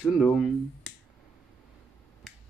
Zündung.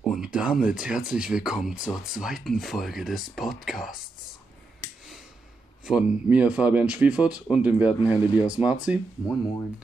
Und damit herzlich willkommen zur zweiten Folge des Podcasts. Von mir, Fabian Schwiefert, und dem werten Herrn Elias Marzi. Moin, moin.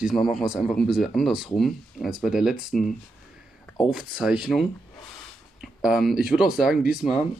Diesmal machen wir es einfach ein bisschen andersrum als bei der letzten Aufzeichnung. Ähm, ich würde auch sagen, diesmal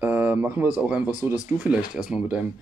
äh, machen wir es auch einfach so, dass du vielleicht erstmal mit deinem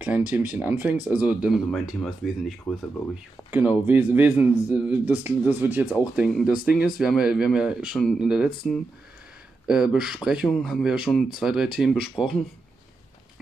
kleinen Themchen anfängst. Also, dem, Also mein Thema ist wesentlich größer, glaube ich. Genau, Wesen, Wesen das, das würde ich jetzt auch denken. Das Ding ist, wir haben ja, wir haben ja schon in der letzten äh, Besprechung haben wir ja schon zwei, drei Themen besprochen.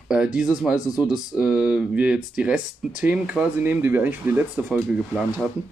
Äh, dieses Mal ist es so, dass äh, wir jetzt die Resten Themen quasi nehmen, die wir eigentlich für die letzte Folge geplant hatten.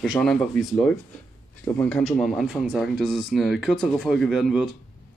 Wir schauen einfach, wie es läuft. Ich glaube, man kann schon mal am Anfang sagen, dass es eine kürzere Folge werden wird.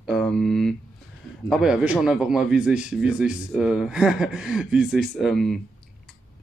Ähm, aber ja, wir schauen einfach mal, wie sich, wie Ja, sich's, äh, wie sich's, ähm,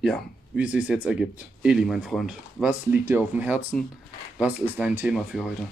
ja, wie sich's jetzt ergibt. Eli, mein Freund, was liegt dir auf dem Herzen? Was ist dein Thema für heute?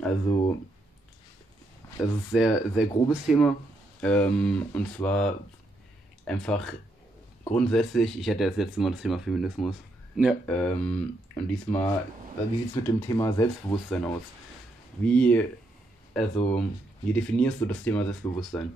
Also, das ist ein sehr, sehr grobes Thema. Ähm, und zwar einfach grundsätzlich, ich hatte das letzte Mal das Thema Feminismus. Ja, Ähm, und diesmal, wie sieht es mit dem Thema Selbstbewusstsein aus? Wie, also, wie definierst du das Thema Selbstbewusstsein?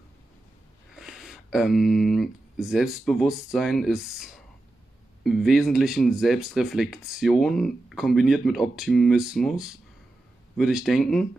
ähm, Selbstbewusstsein ist im Wesentlichen Selbstreflexion kombiniert mit Optimismus, würde ich denken.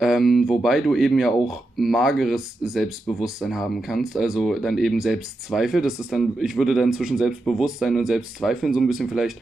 Ähm, wobei du eben ja auch mageres Selbstbewusstsein haben kannst, also dann eben Selbstzweifel. Das ist dann, ich würde dann zwischen Selbstbewusstsein und Selbstzweifeln so ein bisschen vielleicht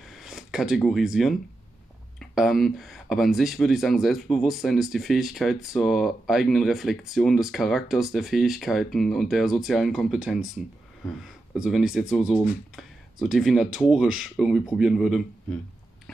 kategorisieren. Ähm, aber an sich würde ich sagen, Selbstbewusstsein ist die Fähigkeit zur eigenen Reflexion des Charakters, der Fähigkeiten und der sozialen Kompetenzen. Hm. Also wenn ich es jetzt so, so, so definitorisch irgendwie probieren würde. Hm.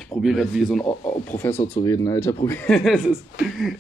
Ich probiere gerade es wie so ein O- O- Professor zu reden, Alter. Ist,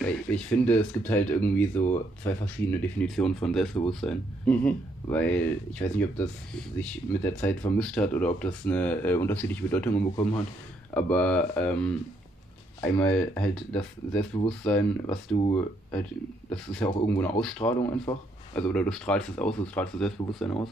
Ich, ich finde, es gibt halt irgendwie so zwei verschiedene Definitionen von Selbstbewusstsein. mhm. Weil ich weiß nicht, ob das sich mit der Zeit vermischt hat oder ob das eine äh, unterschiedliche Bedeutung bekommen hat. Aber ähm, einmal halt das Selbstbewusstsein, was du halt, das ist ja auch irgendwo eine Ausstrahlung einfach. Also oder du strahlst es aus, du strahlst das Selbstbewusstsein aus.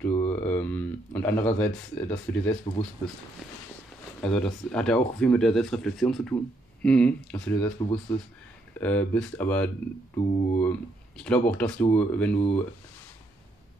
Du, ähm, und andererseits, äh, dass du dir selbstbewusst bist. Also das hat ja auch viel mit der Selbstreflexion zu tun Mhm. dass du dir selbstbewusst bist, äh, bist, aber du, ich glaube auch, dass du, wenn du,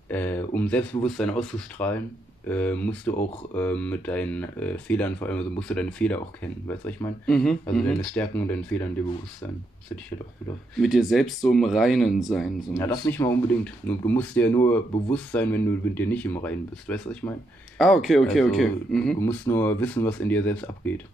äh, um Selbstbewusstsein auszustrahlen, äh, musst du auch äh, mit deinen äh, Fehlern, vor allem, also musst du deine Fehler auch kennen, weißt du, was ich meine? Mhm. Also mhm. deine Stärken und deine Fehlern dir bewusst sein. Das hätte ich halt auch wieder. Mit dir selbst so im Reinen sein. So Ja, das nicht mal unbedingt. Du musst dir nur bewusst sein, wenn du mit dir nicht im Reinen bist, weißt du, was ich meine? Ah, okay, okay, also, okay. Du Mhm. musst nur wissen, was in dir selbst abgeht.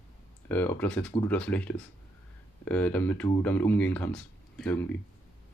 Äh, ob das jetzt gut oder schlecht ist. Äh, damit du damit umgehen kannst. Irgendwie.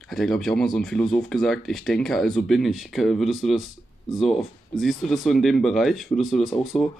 Hat ja, glaube ich, auch mal so ein Philosoph gesagt, ich denke, also bin ich. Würdest du das so auf, siehst du das so in dem Bereich? Würdest du das auch so?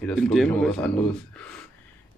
Nee, das In ist ich dem noch was Bereich- anderes.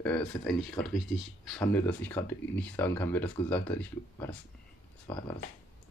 Äh, ist jetzt eigentlich gerade richtig Schande, dass ich gerade nicht sagen kann, wer das gesagt hat. Ich, war das. das war, war das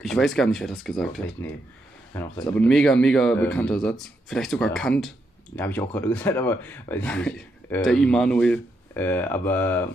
Ich weiß gar nicht, wer das gesagt hat. vielleicht, nee. Kann auch Das sein. ist aber ein mega, mega Ähm, bekannter Satz. Vielleicht sogar ja. Kant, Ja, habe ich auch gerade gesagt, aber weiß ich nicht. der Ähm, Immanuel. Äh, aber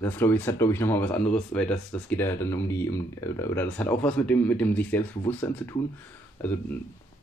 das glaube ich, das hat glaube ich nochmal was anderes, weil das, das geht ja dann um die, um, oder, oder das hat auch was mit dem, mit dem sich Selbstbewusstsein zu tun. Also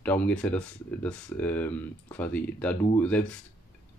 darum geht es ja, dass, dass ähm, quasi, da du selbst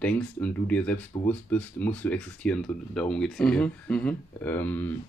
denkst und du dir selbst bewusst bist, musst du existieren. So, darum geht es hier. Mhm, mhm. Ähm,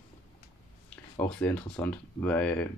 auch sehr interessant, weil,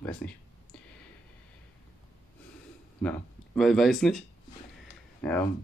weiß nicht. Ja, Weil, weiß nicht. ja,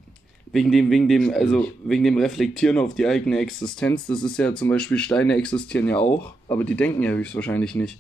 Wegen dem, wegen dem, also wegen dem Reflektieren auf die eigene Existenz, das ist ja zum Beispiel, Steine existieren ja auch, aber die denken ja höchstwahrscheinlich nicht.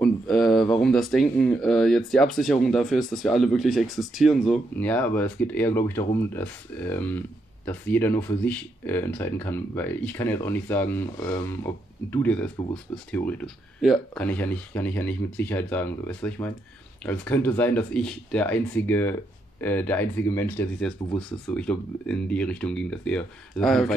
Und äh, warum das Denken äh, jetzt die Absicherung dafür ist, dass wir alle wirklich existieren, so. Ja, aber es geht eher, glaube ich, darum, dass, ähm, dass jeder nur für sich äh, entscheiden kann, weil ich kann jetzt auch nicht sagen, ähm, ob du dir selbstbewusst bist, theoretisch. Ja. Kann ich ja nicht, kann ich ja nicht mit Sicherheit sagen, so weißt du, was ich meine? Also es könnte sein, dass ich der einzige, äh, der einzige Mensch, der sich selbstbewusst ist. So, ich glaube, in die Richtung ging das eher. Also Ah, okay, war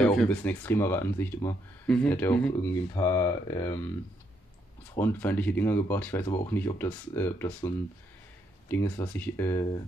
ja auch okay. ein bisschen extremere Ansicht immer. Mhm, er hat ja auch mhm. irgendwie ein paar ähm, frauenfeindliche Dinge gebracht. Ich weiß aber auch nicht, ob das, äh, ob das so ein Ding ist, was sich äh,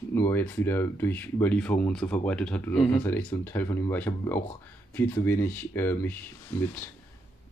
nur jetzt wieder durch Überlieferungen und so verbreitet hat oder ob Mhm. das halt echt so ein Teil von ihm war. Ich habe auch viel zu wenig äh, mich mit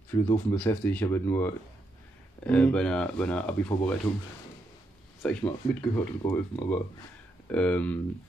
Philosophen beschäftigt. Ich habe halt nur äh, Mhm. bei einer, bei einer Abi-Vorbereitung, sag ich mal, mitgehört und geholfen, aber ähm,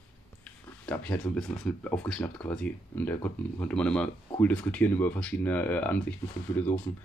da habe ich halt so ein bisschen was mit aufgeschnappt quasi. Und da konnte, konnte man immer cool diskutieren über verschiedene äh, Ansichten von Philosophen.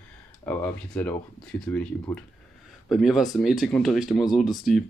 Aber habe ich jetzt leider auch viel zu wenig Input. Bei mir war es im Ethikunterricht immer so, dass die,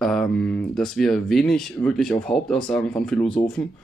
ähm, dass wir wenig wirklich auf Hauptaussagen von Philosophen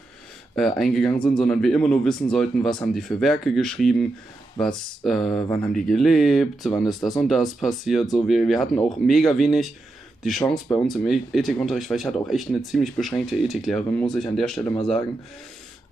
äh, eingegangen sind, sondern wir immer nur wissen sollten, was haben die für Werke geschrieben, was, äh, wann haben die gelebt, wann ist das und das passiert. So, wir, wir hatten auch mega wenig die Chance bei uns im e-, Ethikunterricht, weil ich hatte auch echt eine ziemlich beschränkte Ethiklehrerin, muss ich an der Stelle mal sagen.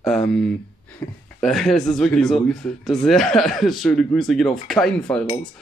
Ähm, äh, es ist wirklich schöne so. Grüße. Das, ja, schöne Grüße geht auf keinen Fall raus.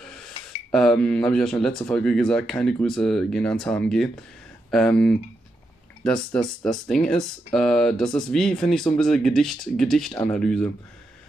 Ähm, Habe ich ja schon in letzter Folge gesagt, keine Grüße gehen ans HMG. Ähm, das, das, das Ding ist, äh, das ist wie, finde ich, so ein bisschen Gedicht, Gedichtanalyse.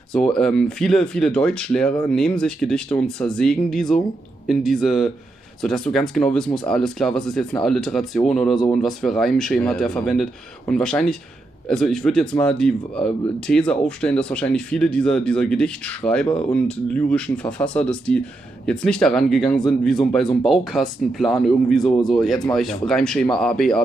So, ähm, viele, viele Deutschlehrer nehmen sich Gedichte und zersägen die so in diese, so dass du ganz genau wissen musst, alles klar, was ist jetzt eine Alliteration oder so und was für Reimschemen ja, hat der genau. verwendet. Und wahrscheinlich also ich würde jetzt mal die äh, These aufstellen, dass wahrscheinlich viele dieser, dieser Gedichtschreiber und lyrischen Verfasser, dass die jetzt nicht daran gegangen sind, wie so bei so einem Baukastenplan irgendwie so, so jetzt mache ich ja. Reimschema A, B, A,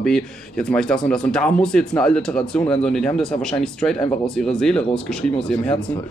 B, jetzt mache ich das und das und da muss jetzt eine Alliteration rein, sondern die haben das ja wahrscheinlich straight einfach aus ihrer Seele rausgeschrieben, aus das ihrem Herzen. Fall,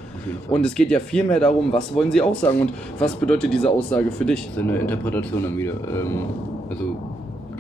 und es geht ja viel mehr darum, was wollen sie aussagen und was bedeutet diese Aussage für dich? Das ist eine Interpretation dann wieder. Ähm, also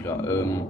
klar, ähm,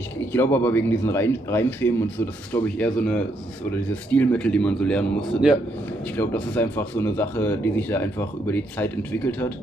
ich, ich glaube aber wegen diesen Reim, Reimschemen und so, das ist glaube ich eher so eine, oder diese Stilmittel, die man so lernen musste. Ja. Ich glaube, das ist einfach so eine Sache, die sich da einfach über die Zeit entwickelt hat.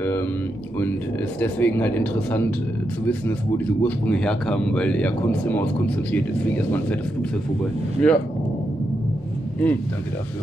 Ähm, und ist deswegen halt interessant äh, zu wissen, ist, wo diese Ursprünge herkamen, weil ja Kunst immer aus Kunst entsteht. Deswegen erstmal ein fettes Flugzeug vorbei. Ja. Mhm. Danke dafür.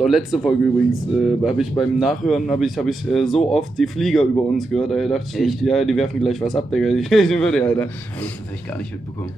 So, letzte Folge übrigens, äh, habe ich beim Nachhören, habe ich, hab ich äh, so oft die Flieger über uns gehört, da dachte ich, Echt? ja, die werfen gleich was ab, Digga. Ich, würde, Alter. Das habe ich gar nicht mitbekommen.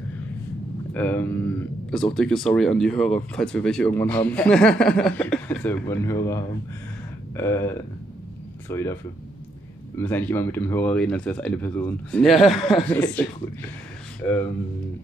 Ähm, ist auch dicke Sorry an die Hörer, falls wir welche irgendwann haben. falls wir irgendwann einen Hörer haben. Äh, sorry dafür. Wir müssen eigentlich immer mit dem Hörer reden, als wäre es eine Person. Ja, das ist echt gut. Ähm,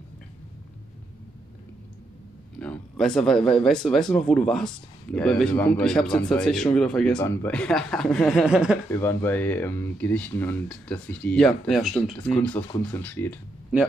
ja. Weißt, du, we, weißt, du, weißt du noch, wo du warst? Ja, bei welchem Punkt? Bei, ich habe es jetzt tatsächlich bei, schon wieder vergessen. Wir waren bei, wir waren bei ähm, Gedichten und dass sich die ja, ja, stimmt. dass Kunst hm. aus Kunst entsteht. Ja.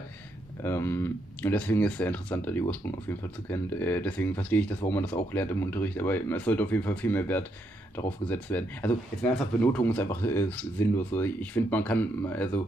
Ähm, und deswegen ist es sehr interessant, da die Ursprung auf jeden Fall zu kennen. Äh, deswegen verstehe ich das, warum man das auch lernt im Unterricht, aber es sollte auf jeden Fall viel mehr Wert darauf gesetzt werden. Also jetzt einfach Benotung ist einfach äh, sinnlos. Ich finde, man kann, also,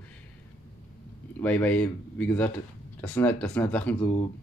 weil, weil, wie gesagt, das sind halt, das sind halt Sachen so,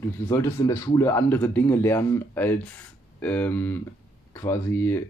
du, solltest in der Schule andere Dinge lernen, als ähm, quasi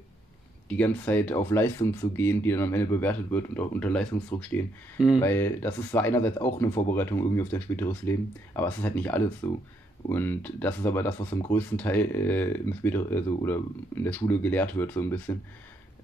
die ganze Zeit auf Leistung zu gehen, die dann am Ende bewertet wird und auch unter Leistungsdruck stehen. Mhm. Weil das ist zwar einerseits auch eine Vorbereitung irgendwie auf dein späteres Leben, aber es ist halt nicht alles so. Und das ist aber das, was im größten Teil äh, im späteren, also, oder in der Schule gelehrt wird, so ein bisschen.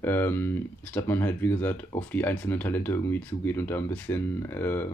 Ähm, statt man halt, wie gesagt, auf die einzelnen Talente irgendwie zugeht und da ein bisschen äh,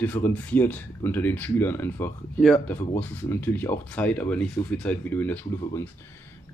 differenziert unter den Schülern einfach. Ja. Dafür brauchst du natürlich auch Zeit, aber nicht so viel Zeit, wie du in der Schule verbringst.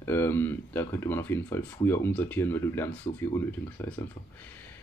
Ähm, da könnte man auf jeden Fall früher umsortieren, weil du lernst so viel unnötiges Scheiß einfach.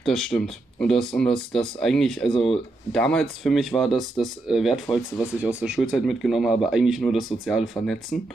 Das stimmt. Und das, und das, das eigentlich, also damals für mich war das das äh, Wertvollste, was ich aus der Schulzeit mitgenommen habe, eigentlich nur das soziale Vernetzen.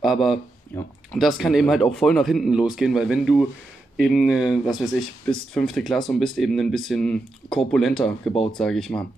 Aber ja. das kann eben halt auch voll nach hinten losgehen, weil wenn du eben, äh, was weiß ich, bist fünfte Klasse und bist eben ein bisschen korpulenter gebaut, sage ich mal.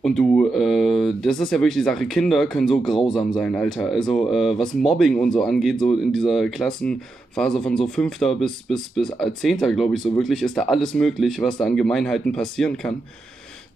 Und du, äh, das ist ja wirklich die Sache, Kinder können so grausam sein, Alter. Also äh, was Mobbing und so angeht, so in dieser Klassenphase von so fünfter bis, bis, bis zehnter, glaube ich, so wirklich, ist da alles möglich, was da an Gemeinheiten passieren kann.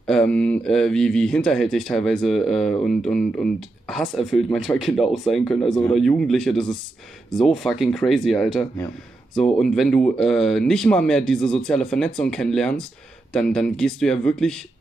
Ähm, äh, wie, wie hinterhältig teilweise äh, und, und, und hasserfüllt manchmal Kinder auch sein können, also ja. oder Jugendliche, das ist so fucking crazy, Alter. Ja. So, und wenn du äh, nicht mal mehr diese soziale Vernetzung kennenlernst, dann, dann gehst du ja wirklich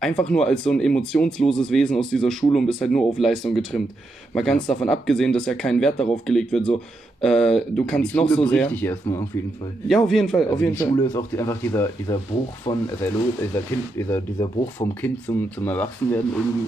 einfach nur als so ein emotionsloses Wesen aus dieser Schule und bist halt nur auf Leistung getrimmt. Mal ganz ja. davon abgesehen, dass ja kein Wert darauf gelegt wird, so äh, du kannst die noch Schule so sehr. dich erstmal auf jeden Fall. Ja, auf jeden Fall, also auf jeden die Fall. Schule ist auch die, einfach dieser, dieser Bruch von, also dieser, kind, dieser, dieser Bruch vom Kind zum, zum Erwachsenwerden irgendwie,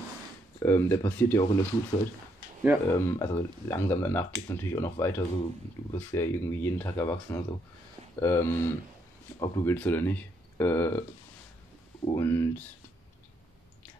ähm, der passiert ja auch in der Schulzeit. Ja. Ähm, also langsam danach geht es natürlich auch noch weiter, so du wirst ja irgendwie jeden Tag erwachsen, also ähm, ob du willst oder nicht. Äh, und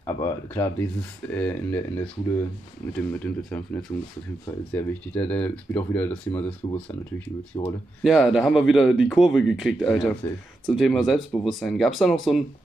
aber klar, dieses äh, in, der, in der Schule mit dem mit den sozialen Vernetzungen ist auf jeden Fall sehr wichtig. Da, da spielt auch wieder das Thema Selbstbewusstsein natürlich die Rolle. Ja, da haben wir wieder die Kurve gekriegt, Alter. Ja, zum Thema Selbstbewusstsein. Gab es da noch so einen,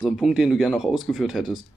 so einen Punkt, den du gerne auch ausgeführt hättest?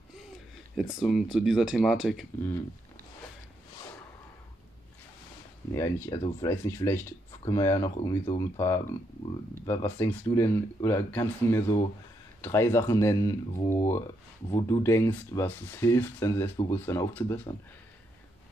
Jetzt zum, zu dieser Thematik. Mhm. Ja, nicht, also vielleicht nicht, vielleicht können wir ja noch irgendwie so ein paar. Was denkst du denn, oder kannst du mir so drei Sachen nennen, wo, wo du denkst, was es hilft, sein Selbstbewusstsein aufzubessern?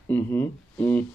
Mhm. mhm.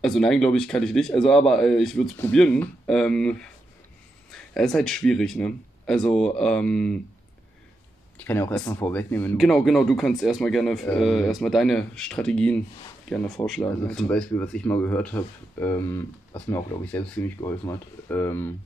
Also nein, glaube ich, kann ich nicht. Also aber äh, ich würde es probieren. Ähm, ja, ist halt schwierig, ne? Also, ähm, Ich kann ja auch erstmal vorwegnehmen, wenn du. Genau, genau, du kannst erstmal gerne äh, erstmal deine Strategien gerne vorschlagen. Also zum Beispiel, was ich mal gehört habe, ähm, was mir auch, glaube ich, selbst ziemlich geholfen hat, ähm,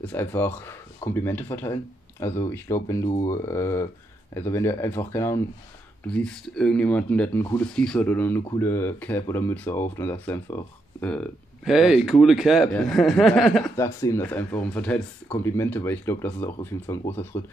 ist einfach Komplimente verteilen. Also ich glaube, wenn du, äh, also wenn du einfach, keine Ahnung, du siehst irgendjemanden, der hat ein cooles T-Shirt oder eine coole Cap oder Mütze auf, dann sagst du einfach, äh, Hey, sagst, coole Cap. Ja, sag, sagst du ihm das einfach und verteilst Komplimente, weil ich glaube, das ist auch auf jeden Fall ein großer Schritt,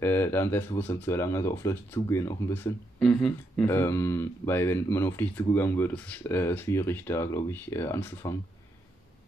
äh, da ein Selbstbewusstsein zu erlangen, also auf Leute zugehen auch ein bisschen. Mhm, mhm. Ähm, weil wenn immer nur auf dich zugegangen wird, ist es äh, schwierig, da glaube ich äh, anzufangen.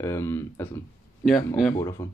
Ähm, also Ja, im ja. Aufbau davon.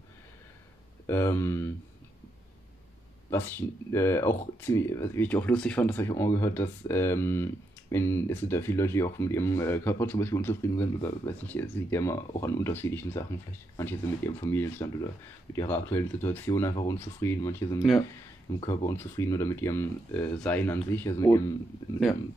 Ähm, was ich äh, auch ziemlich, was ich auch lustig fand, das habe ich auch mal gehört, dass ähm, wenn es sind da viele Leute, die auch mit ihrem äh, Körper zum Beispiel unzufrieden sind oder weiß nicht, es liegt ja immer auch an unterschiedlichen Sachen. Vielleicht manche sind mit ihrem Familienstand oder mit ihrer aktuellen Situation einfach unzufrieden, manche sind mit Ja. ihrem Körper unzufrieden oder mit ihrem äh, Sein an sich, also mit Oh, ihrem, mit ja. ihrem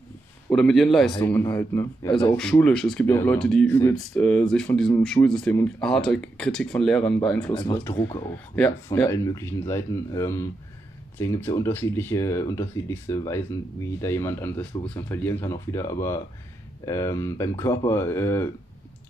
Oder mit ihren Leistungen Verhalten. halt, ne? Ja, also auch Leistung. schulisch. Es gibt ja auch Leute, genau. die übelst äh, sich von diesem Schulsystem und harter. Kritik von Lehrern beeinflussen einfach lassen. Druck auch Ja, von ja. allen möglichen Seiten. Ähm, deswegen gibt es ja unterschiedliche, unterschiedlichste Weisen, wie da jemand an Selbstbewusstsein verlieren kann auch wieder, aber ähm, beim Körper äh,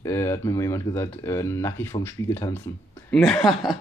äh, hat mir mal jemand gesagt, äh, nackig vom Spiegel tanzen.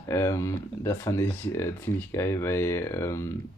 Ähm, das fand ich äh, ziemlich geil, weil ähm,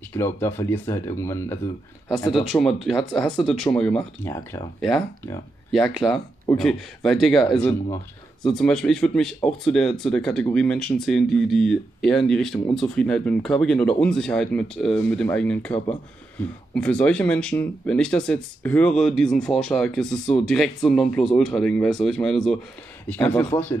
ich glaube, da verlierst du halt irgendwann, also hast, du das schon mal, hast, hast du das schon mal gemacht? Ja, klar. Ja? Ja. Ja, klar. Okay. Ja. Weil, Digga, also schon gemacht. So zum Beispiel, ich würde mich auch zu der, zu der Kategorie Menschen zählen, die, die eher in die Richtung Unzufriedenheit mit dem Körper gehen oder Unsicherheit mit, äh, mit dem eigenen Körper. Hm. Und für solche Menschen, wenn ich das jetzt höre, diesen Vorschlag, ist es so direkt so ein Nonplusultra-Ding, weißt du? Ich meine so, Ich kann es mir vorstellen,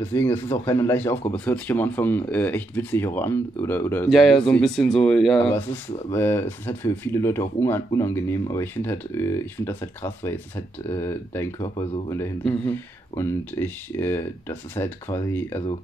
deswegen, es ist auch keine leichte Aufgabe. Es hört sich am Anfang äh, echt witzig auch an. Oder, oder ja, ja, so ein bisschen so, ja. Aber es ist, äh, es ist halt für viele Leute auch unan- unangenehm, aber ich finde halt, äh, ich finde das halt krass, weil es ist halt äh, dein Körper so in der Hinsicht. Mhm. Und ich, äh, das ist halt quasi, also,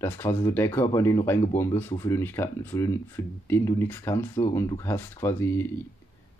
das ist quasi so der Körper, in den du reingeboren bist, wofür du nicht kann, für, den- für den du nichts kannst, so, und du hast quasi,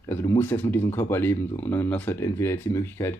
also du musst jetzt mit diesem Körper leben, so, und dann hast du halt entweder jetzt die Möglichkeit,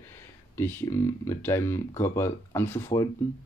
dich mit deinem Körper anzufreunden,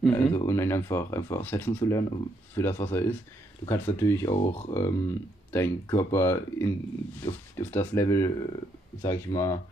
Mhm. also und ihn einfach, einfach setzen zu lernen also für das, was er ist. Du kannst natürlich auch ähm, deinen Körper in, auf, auf das Level, äh, sag ich mal,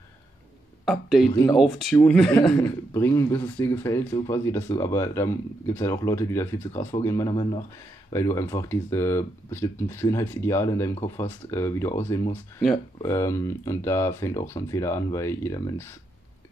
Updaten, Bringen- auftunen. bringen, bringen, bis es dir gefällt, so quasi. Dass du, aber da gibt es halt auch Leute, die da viel zu krass vorgehen, meiner Meinung nach, weil du einfach diese bestimmten Schönheitsideale in deinem Kopf hast, äh, wie du aussehen musst. ja, Ähm, und da fängt auch so ein Fehler an, weil jeder Mensch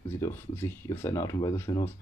sieht auf sich auf seine Art und Weise schön aus.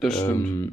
das stimmt. Ähm,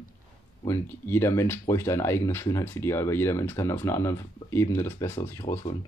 und jeder Mensch bräuchte ein eigenes Schönheitsideal, weil jeder Mensch kann auf einer anderen Ebene das Beste aus sich rausholen.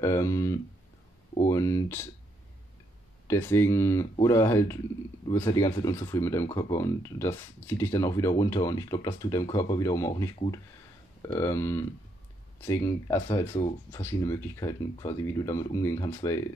Ähm, und deswegen, oder halt, du bist halt die ganze Zeit unzufrieden mit deinem Körper und das zieht dich dann auch wieder runter und ich glaube, das tut deinem Körper wiederum auch nicht gut. Ähm, deswegen hast du halt so verschiedene Möglichkeiten quasi, wie du damit umgehen kannst, weil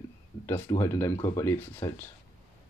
dass du halt in deinem Körper lebst, ist halt,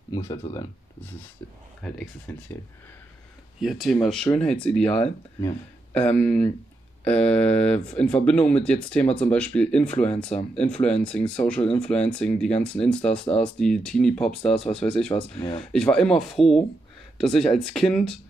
muss halt so sein. Das ist halt existenziell. Hier Thema Schönheitsideal. Ja. Ähm, äh, in Verbindung mit jetzt Thema zum Beispiel Influencer, Influencing, Social Influencing, die ganzen Insta-Stars, die Teenie-Pop-Stars, was weiß ich was. Ja. Ich war immer froh, dass ich als Kind,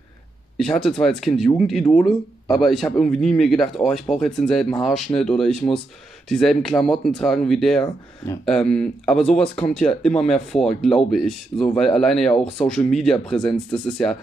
ich hatte zwar als Kind Jugendidole, aber ich habe irgendwie nie mir gedacht, oh, ich brauche jetzt denselben Haarschnitt oder ich muss dieselben Klamotten tragen wie der. Ja. Ähm, aber sowas kommt ja immer mehr vor, glaube ich. So, weil alleine ja auch Social Media Präsenz, das ist ja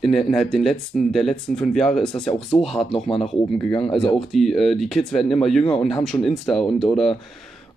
in der, innerhalb den letzten, der letzten fünf Jahre ist das ja auch so hart nochmal nach oben gegangen. Also Ja. auch die, äh, die Kids werden immer jünger und haben schon Insta und oder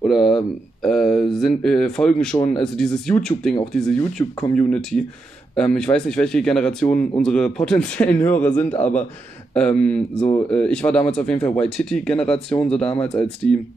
oder äh, sind, äh, folgen schon, also dieses YouTube-Ding, auch diese YouTube-Community. Ähm, ich weiß nicht, welche Generation unsere potenziellen Hörer sind, aber ähm, so, äh, ich war damals auf jeden Fall White Titty-Generation, so damals, als die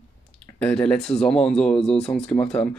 äh, der letzte Sommer und so, so Songs gemacht haben.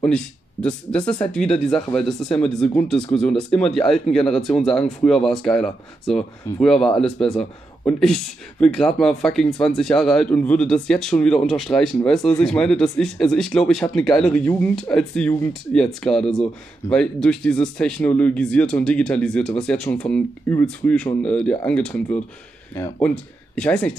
Und ich, das, das ist halt wieder die Sache, weil das ist ja immer diese Grunddiskussion, dass immer die alten Generationen sagen, früher war es geiler. So, früher war alles besser. Und ich bin gerade mal fucking 20 Jahre alt und würde das jetzt schon wieder unterstreichen. Weißt du, was ich meine? Dass ich, also ich glaube, ich hatte eine geilere Jugend als die Jugend jetzt gerade so. Mhm. Weil durch dieses Technologisierte und Digitalisierte, was jetzt schon von übelst früh schon äh, dir angetrennt wird. Ja. Und ich weiß nicht,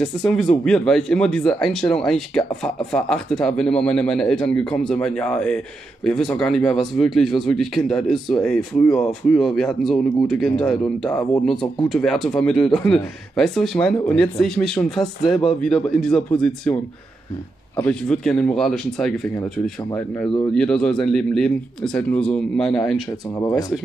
das ist irgendwie so weird, weil ich immer diese Einstellung eigentlich ver verachtet habe, wenn immer meine, meine Eltern gekommen sind, meinen, ja, ey, wir wissen auch gar nicht mehr, was wirklich, was wirklich Kindheit ist, so, ey, früher, früher, wir hatten so eine gute Kindheit ja. und da wurden uns auch gute Werte vermittelt. Und, ja. Weißt du, was ich meine? Und ja, jetzt sehe ich mich schon fast selber wieder in dieser Position. Hm. Aber ich würde gerne den moralischen Zeigefinger natürlich vermeiden. Also jeder soll sein Leben leben, ist halt nur so meine Einschätzung. Aber weißt du, was ich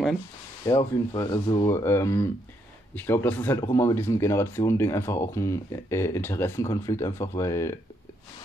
meine? Ja, auf jeden Fall. Also, ähm, ich glaube, das ist halt auch immer mit diesem Generationending einfach auch ein äh, Interessenkonflikt, einfach weil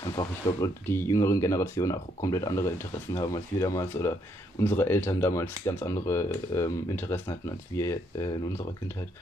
einfach, ich glaube, die jüngeren Generationen auch komplett andere Interessen haben als wir damals oder unsere Eltern damals ganz andere ähm, Interessen hatten als wir äh, in unserer Kindheit.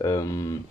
Ähm,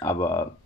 aber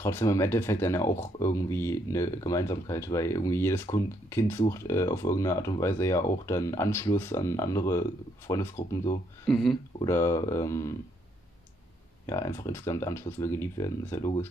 trotzdem im Endeffekt dann ja auch irgendwie eine Gemeinsamkeit, weil irgendwie jedes Kind sucht äh, auf irgendeine Art und Weise ja auch dann Anschluss an andere Freundesgruppen so. Mhm. Oder ähm, ja, einfach insgesamt Anschluss will geliebt werden, ist ja logisch.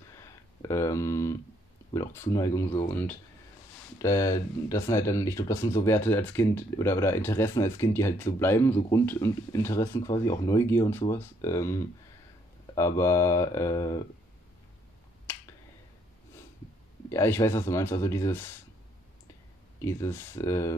Ähm, will auch Zuneigung so und äh, das sind halt dann, ich glaube, das sind so Werte als Kind oder, oder Interessen als Kind, die halt so bleiben, so Grundinteressen quasi, auch Neugier und sowas. Ähm, aber äh, ja, ich weiß, was du meinst. Also dieses, dieses, äh,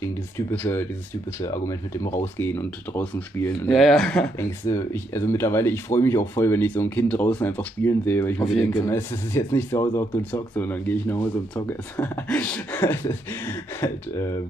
dieses typische, dieses typische Argument mit dem Rausgehen und draußen spielen. Und ja, ja. Denkst du, ich, also mittlerweile, ich freue mich auch voll, wenn ich so ein Kind draußen einfach spielen sehe, weil ich Auf mir denke, na, es ist jetzt nicht zu Hause hockt und zockt, sondern gehe ich nach Hause und zocke es. halt äh,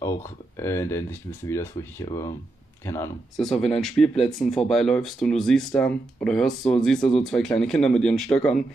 auch äh, in der Hinsicht ein bisschen widersprüchlich, aber keine Ahnung. Es ist auch, wenn du an Spielplätzen vorbeiläufst und du siehst da oder hörst so, siehst da so zwei kleine Kinder mit ihren Stöckern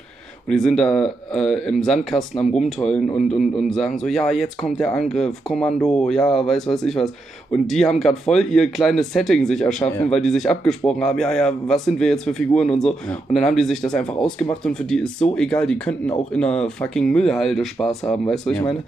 und die sind da äh, im Sandkasten am Rumtollen und, und, und sagen so, ja, jetzt kommt der Angriff, Kommando, ja, weiß weiß ich was. Und die haben gerade voll ihr kleines Setting sich erschaffen, ja. weil die sich abgesprochen haben, ja, ja, was sind wir jetzt für Figuren und so. Ja. Und dann haben die sich das einfach ausgemacht und für die ist so egal, die könnten auch in einer fucking Müllhalde Spaß haben, weißt du, was ja. ich meine?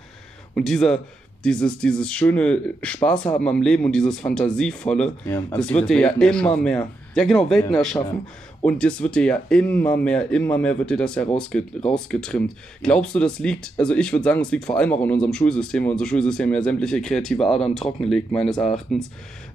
Und dieser, dieses, dieses schöne Spaß haben am Leben und dieses Fantasievolle, ja, das wird dir ja immer mehr. Ja, genau, Welten ja, erschaffen. Und das wird dir ja immer mehr, immer mehr wird dir das ja rausget rausgetrimmt. Glaubst du, das liegt, also ich würde sagen, es liegt vor allem auch in unserem Schulsystem, weil unser Schulsystem ja sämtliche kreative Adern trockenlegt, meines Erachtens.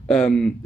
Ähm,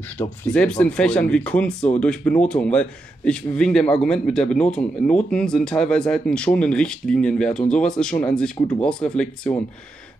selbst in Fächern wie Kunst so durch Benotung, weil ich wegen dem Argument mit der Benotung, Noten sind teilweise halt schon ein Richtlinienwert und sowas ist schon an sich gut, du brauchst Reflexion.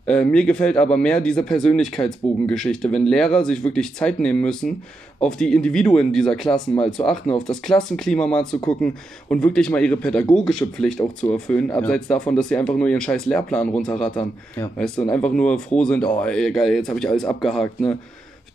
Äh, mir gefällt aber mehr diese Persönlichkeitsbogengeschichte, wenn Lehrer sich wirklich Zeit nehmen müssen, auf die Individuen dieser Klassen mal zu achten, auf das Klassenklima mal zu gucken und wirklich mal ihre pädagogische Pflicht auch zu erfüllen, abseits ja. davon, dass sie einfach nur ihren scheiß Lehrplan runterrattern. Ja. Weißt du, und einfach nur froh sind, oh ey, geil, jetzt habe ich alles abgehakt, ne?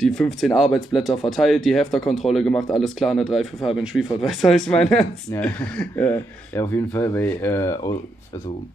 Die 15 Arbeitsblätter verteilt, die Hefterkontrolle gemacht, alles klar, eine 3 für Fabian Schwiefert, weißt du, was ich meine? Ja, ja. ja auf jeden Fall, weil, äh, also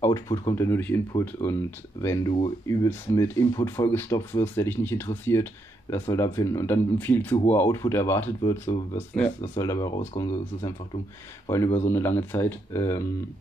Output kommt ja nur durch Input und wenn du übelst mit Input vollgestopft wirst, der dich nicht interessiert, was soll da finden und dann ein viel zu hoher Output erwartet wird, so was, ja. was, was, soll dabei rauskommen, so das ist einfach dumm. Vor allem über so eine lange Zeit. Ähm,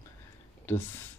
das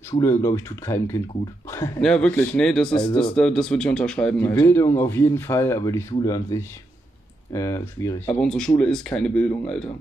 Schule, glaube ich, tut keinem Kind gut. ja, wirklich, nee, das ist, also, das, das würde ich unterschreiben. Die Alter. Bildung auf jeden Fall, aber die Schule an sich äh, schwierig. Aber unsere Schule ist keine Bildung, Alter.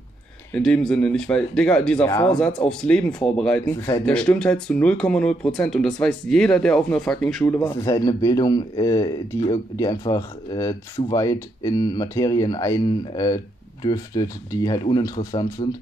In dem Sinne nicht, weil, Digga, dieser ja. Vorsatz aufs Leben vorbereiten, halt der stimmt halt zu 0,0 Prozent und das weiß jeder, der auf einer fucking Schule war. Das ist halt eine Bildung, äh, die, die einfach äh, zu weit in Materien eindüftet, die halt uninteressant sind.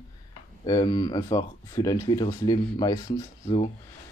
Ähm, einfach für dein späteres Leben meistens so.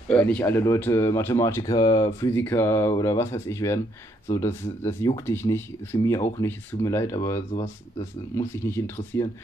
Ja. Weil nicht alle Leute Mathematiker, Physiker oder was weiß ich werden. So, das, das juckt dich nicht, für mich auch nicht, es tut mir leid, aber sowas, das muss dich nicht interessieren.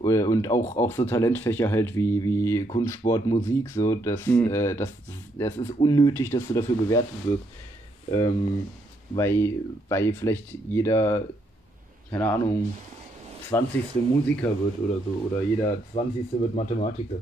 Äh, und auch, auch so Talentfächer halt wie, wie Kunst, Sport, Musik, so, das, mhm. äh, das, das ist unnötig, dass du dafür bewertet wirst. Ähm, weil, weil vielleicht jeder, keine Ahnung, 20. Musiker wird oder so, oder jeder 20. wird Mathematiker.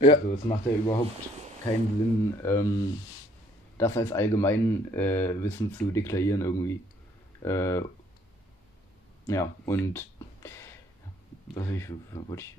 Ja. Also es macht ja überhaupt keinen Sinn, ähm, das als Allgemeinwissen äh, zu deklarieren irgendwie. Äh, ja, und Was ich,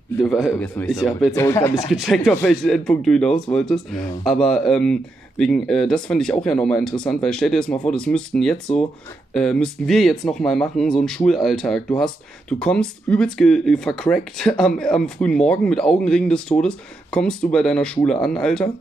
ich, vergessen, ich ich habe jetzt auch gar nicht gecheckt, auf welchen Endpunkt du hinaus wolltest. Ja. Aber ähm, wegen, äh, das fand ich auch ja nochmal interessant, weil stell dir das mal vor, das müssten jetzt so, äh, müssten wir jetzt nochmal machen, so einen Schulalltag. Du hast, du kommst übelst äh, vercrackt am, am frühen Morgen mit Augenringen des Todes, kommst du bei deiner Schule an, Alter.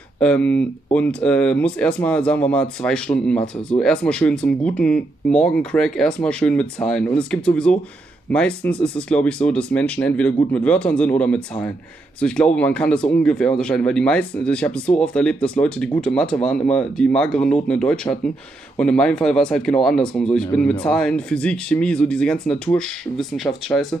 Ähm, und äh, muss erstmal, sagen wir mal, zwei Stunden Mathe. So erstmal schön zum guten Morgencrack, erstmal schön mit Zahlen. Und es gibt sowieso, meistens ist es, glaube ich, so, dass Menschen entweder gut mit Wörtern sind oder mit Zahlen. So, ich glaube, man kann das so ungefähr unterscheiden, weil die meisten, ich habe es so oft erlebt, dass Leute, die gute Mathe waren, immer die mageren Noten in Deutsch hatten. Und in meinem Fall war es halt genau andersrum. So, ich Ja, bin mit mir auch. Zahlen, Physik, Chemie, so diese ganzen Naturwissenschaftsscheiße,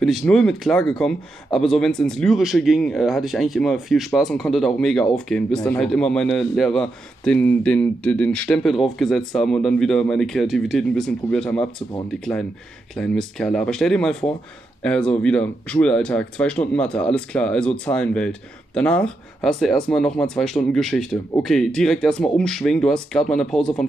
bin ich null mit klargekommen. Aber so, wenn es ins Lyrische ging, äh, hatte ich eigentlich immer viel Spaß und konnte da auch mega aufgehen. Bis Ja, dann halt auch. immer meine Lehrer den, den, den, den Stempel draufgesetzt haben und dann wieder meine Kreativität ein bisschen probiert haben abzubauen, die kleinen, kleinen Mistkerle. Aber stell dir mal vor, also wieder Schulalltag, zwei Stunden Mathe, alles klar, also Zahlenwelt. Danach hast du erstmal nochmal zwei Stunden Geschichte. Okay, direkt erstmal umschwingen. Du hast gerade mal eine Pause von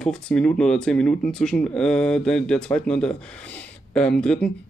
15 Minuten oder 10 Minuten zwischen äh, der, der zweiten und der ähm, dritten.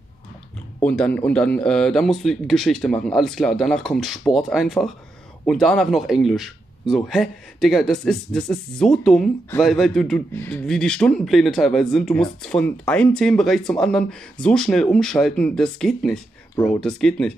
Und dann, und dann, äh, dann musst du Geschichte machen, alles klar. Danach kommt Sport einfach und danach noch Englisch. So, hä? Digga, das ist, das ist so dumm, weil, weil du, du, wie die Stundenpläne teilweise sind. Du Ja. musst von einem Themenbereich zum anderen so schnell umschalten, das geht nicht, Bro, das geht nicht.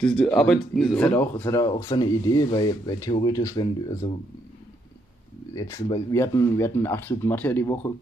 Die, die Arbeit, es hat auch, es hat auch so eine Idee, weil, weil theoretisch, wenn also jetzt wir hatten, wir hatten acht Stunden Mathe die Woche.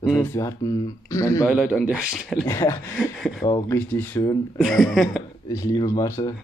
Das Mhm. heißt, wir hatten mein Beileid an der Stelle. war auch richtig schön. Ähm, ich liebe Mathe.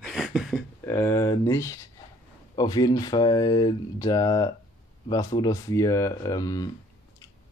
Äh, nicht. Auf jeden Fall, da war es so, dass wir ähm,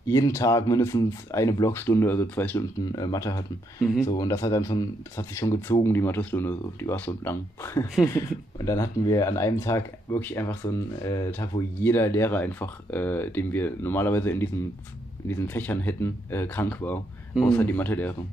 jeden Tag mindestens eine Blockstunde, also zwei Stunden äh, Mathe hatten. Mhm. So, und das hat dann schon, das hat sich schon gezogen, die Mathestunde, so, die war so lang. und dann hatten wir an einem Tag wirklich einfach so einen äh, Tag, wo jeder Lehrer einfach, äh, den wir normalerweise in diesen, in diesen Fächern hätten, äh, krank war, außer Mhm. die Mathelehrerin.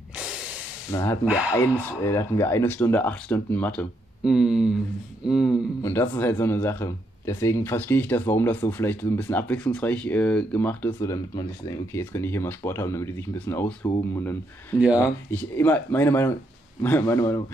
Und dann hatten wir, ein, äh, da hatten wir eine Stunde, acht Stunden Mathe. Mm, mm. Und das ist halt so eine Sache. Deswegen verstehe ich das, warum das so vielleicht so ein bisschen abwechslungsreich äh, gemacht ist, so damit man sich denkt, okay, jetzt können die hier mal Sport haben, damit die sich ein bisschen austoben und dann. Ja. Ich immer, meine Meinung, meine Meinung,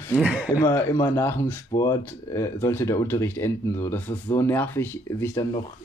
immer, immer nach dem Sport äh, sollte der Unterricht enden. So. Das ist so nervig, sich dann noch,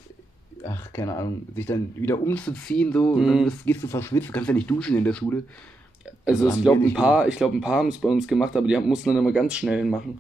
ach, keine Ahnung, sich dann wieder umzuziehen, so, und dann Mhm. bist, gehst du verschwitzt, du kannst ja nicht duschen in der Schule. Also Also ich glaube ein paar, ich glaube ein paar haben es bei uns gemacht, aber die haben- mussten dann immer ganz schnell machen.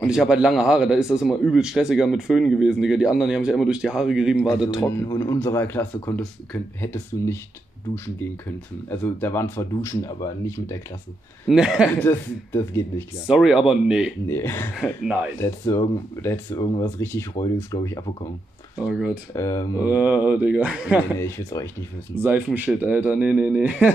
Und ich habe halt lange Haare, da ist das immer übel stressiger mit Föhn gewesen, Digga. Die anderen, die haben sich immer durch die Haare gerieben, war also das trocken. In, in unserer Klasse konntest, könnt, hättest du nicht duschen gehen können. Also da waren zwar Duschen, aber nicht mit der Klasse. Nee. Das, das geht nicht klar. Sorry, aber nee. Nee. Nein. Da hättest du, da hättest du irgendwas richtig Räudiges, glaube ich, abbekommen. Oh Gott. Ähm, Oh, Digga. nee, nee, ich will es auch echt nicht wissen. Seifenshit, Alter. Nee, nee, nee.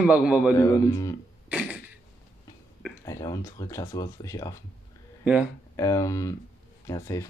Machen wir mal lieber nicht. ähm, Alter, unsere Klasse war solche Affen. Ja. Ähm, ja, safe.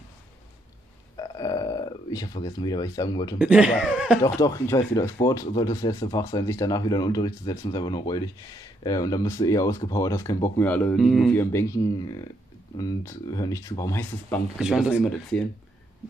Äh, ich habe vergessen wieder, was ich sagen wollte. Aber doch, doch, ich weiß wieder. Sport sollte das letzte Fach sein, sich danach wieder in den Unterricht zu setzen, ist einfach nur räudig. Äh, und dann bist du eher ausgepowert, hast keinen Bock mehr, alle liegen Mhm. auf ihren Bänken äh, und hören nicht zu. Warum heißt das Bank? Kann Ich mir fand das das- jemand erzählen?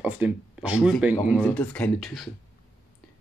Auf den Warum, Schulbänken. sind, warum sind das keine Tische?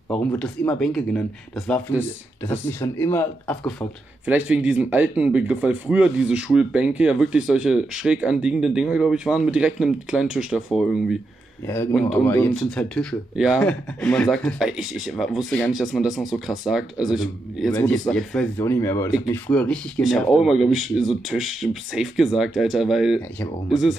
Warum wird das immer Bänke genannt? Das war für Das- mich, das, das- hat mich schon immer abgefuckt. Vielleicht wegen diesem alten Begriff, weil früher diese Schulbänke ja wirklich solche schräg anliegenden Dinger, glaube ich, waren, mit direkt einem kleinen Tisch davor irgendwie. Ja, genau, Und- aber und- jetzt sind es halt Tische. Ja, und man sagt, ich, ich wusste gar nicht, dass man das noch so krass sagt. Also, ich, jetzt, weiß wo ich, jetzt, jetzt weiß ich es auch nicht mehr, aber das Ich- hat mich früher richtig genervt. ich habe auch immer, glaube ich, so Tisch safe gesagt, Alter, weil Ja, ich auch immer. ist es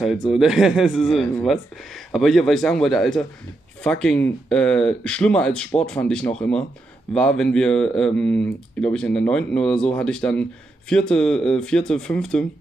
halt so, ne? es ist Ja, so, was? Aber hier, was ich sagen wollte, Alter, fucking äh, schlimmer als Sport fand ich noch immer, war, wenn wir, ähm, glaube ich, in der neunten oder so, hatte ich dann vierte, äh, vierte, fünfte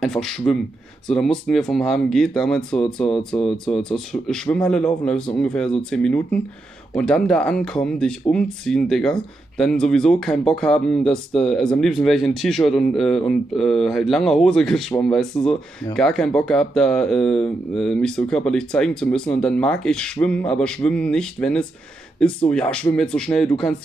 einfach schwimmen. So, dann mussten wir vom HMG damals zur, zur, zur, zur, zur Sch- Schwimmhalle laufen, da ist so ungefähr so 10 Minuten. Und dann da ankommen, dich umziehen, Digga. Dann sowieso keinen Bock haben, dass da, also am liebsten wäre ich in T-Shirt und, äh, und äh, halt langer Hose geschwommen, weißt du so. Ja. Gar keinen Bock gehabt, da äh, äh, mich so körperlich zeigen zu müssen. Und dann mag ich schwimmen, aber schwimmen nicht, wenn es ist so, ja, schwimm jetzt so schnell, du kannst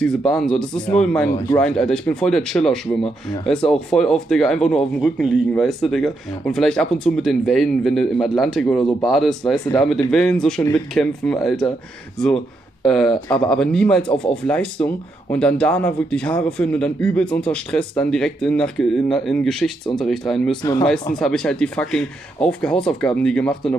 diese Bahn so. Das ist Ja, null mein boah, Grind. Alter. Ich bin voll der Chiller-Schwimmer. Ja. Weißt du, auch voll oft, Digga, einfach nur auf dem Rücken liegen, weißt du, Digga. Ja. Und vielleicht ab und zu mit den Wellen, wenn du im Atlantik oder so badest, weißt du, da mit den Wellen so schön mitkämpfen, Alter. So. Äh, aber, aber niemals auf, auf Leistung und dann danach wirklich Haare finden und dann übelst unter Stress dann direkt in, nach, in, in Geschichtsunterricht rein müssen. Und meistens habe ich halt die fucking Aufge Hausaufgaben nie gemacht und da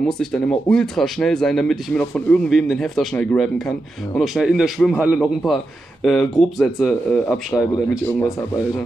musste ich dann immer ultra schnell sein, damit ich mir noch von irgendwem den Hefter schnell grabben kann ja. und noch schnell in der Schwimmhalle noch ein paar äh, Grobsätze äh, abschreibe, oh, damit ich irgendwas habe, Alter.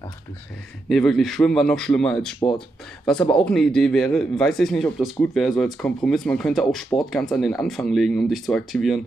Ach du Scheiße. Nee, wirklich, Schwimmen war noch schlimmer als Sport. Was aber auch eine Idee wäre, weiß ich nicht, ob das gut wäre, so als Kompromiss, man könnte auch Sport ganz an den Anfang legen, um dich zu aktivieren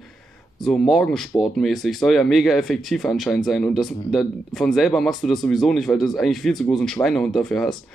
so Morgensportmäßig, soll ja mega effektiv anscheinend sein. Und das, mhm. da, von selber machst du das sowieso nicht, weil du eigentlich viel zu großen Schweinehund dafür hast.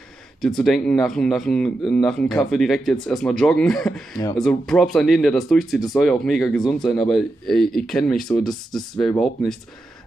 Dir zu denken, nach, nach, nach einem Kaffee ja. direkt jetzt erstmal joggen. Ja. Also Props an den, der das durchzieht. Das soll ja auch mega gesund sein, aber ey, ich kenne mich so, das, das wäre überhaupt nichts.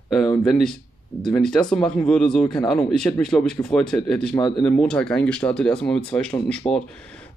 Äh, und wenn ich, wenn ich das so machen würde, so, keine Ahnung, ich hätte mich, glaube ich, gefreut, hätte, hätte ich mal in den Montag reingestartet, erstmal mit zwei Stunden Sport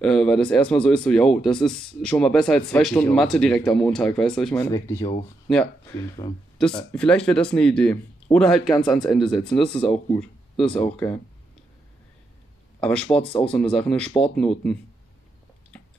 äh, weil das erstmal so ist, so, yo, das ist schon mal besser als zwei Stunden Mathe direkt am Montag, weißt du, was ich meine? Das dich auf. Ja. Auf jeden Fall. Das, ja. Vielleicht wäre das eine Idee. Oder halt ganz ans Ende setzen, das ist auch gut. Das ist auch geil. Aber Sport ist auch so eine Sache, ne? Sportnoten.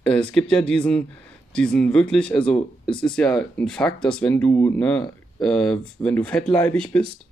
Äh, es gibt ja diesen, diesen wirklich, also es ist ja ein Fakt, dass wenn du, ne, äh, wenn du fettleibig bist,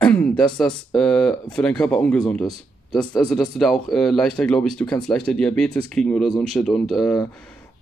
dass das äh, für deinen Körper ungesund ist. Das, also, dass du da auch äh, leichter, glaube ich, du kannst leichter Diabetes kriegen oder so ein Shit und äh,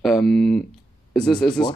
ähm, es ist, es ist,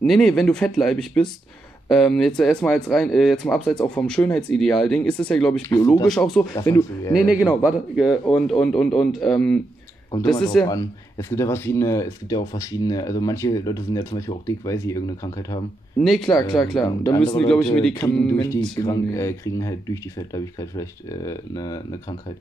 nee, nee, wenn du fettleibig bist, ähm, jetzt erstmal als rein, äh, jetzt mal abseits auch vom Schönheitsideal-Ding, ist es ja, glaube ich, biologisch das, auch so. Wenn du, du ja, nee, nee, genau, warte, äh, und, und, und, und, ähm, Kommt das ist ja an. Es gibt ja verschiedene, es gibt ja auch verschiedene, also manche Leute sind ja zum Beispiel auch dick, weil sie irgendeine Krankheit haben. Nee, klar, klar, ähm, klar. Und dann müssen die, glaube ich, Medikamente. Kriegen, durch die Krank äh, kriegen halt durch die Fettleibigkeit vielleicht äh, eine, eine Krankheit.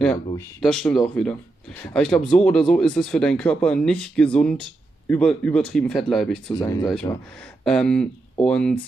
Ja, ich. das stimmt auch wieder. Aber ich glaube, so oder so ist es für deinen Körper nicht gesund, über, übertrieben fettleibig zu sein, nee, sag ich klar. mal. Ähm, und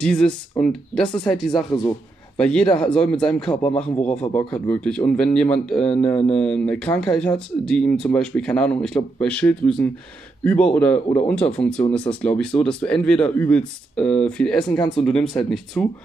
dieses, und das ist halt die Sache so. Weil jeder soll mit seinem Körper machen, worauf er Bock hat, wirklich. Und wenn jemand eine äh, ne, ne, ne Krankheit hat, die ihm zum Beispiel, keine Ahnung, ich glaube, bei Schilddrüsen über- oder, oder Unterfunktion ist das, glaube ich, so, dass du entweder übelst äh, viel essen kannst und du nimmst halt nicht zu,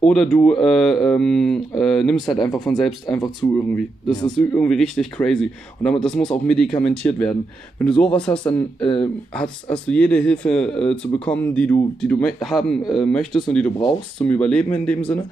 oder du äh, ähm, äh, nimmst halt einfach von selbst einfach zu irgendwie. Das ja. ist irgendwie richtig crazy. Und damit, das muss auch medikamentiert werden. Wenn du sowas hast, dann äh, hast, hast du jede Hilfe äh, zu bekommen, die du, die du haben äh, möchtest und die du brauchst zum Überleben in dem Sinne.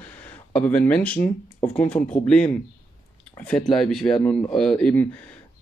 Aber wenn Menschen aufgrund von Problemen fettleibig werden und äh, eben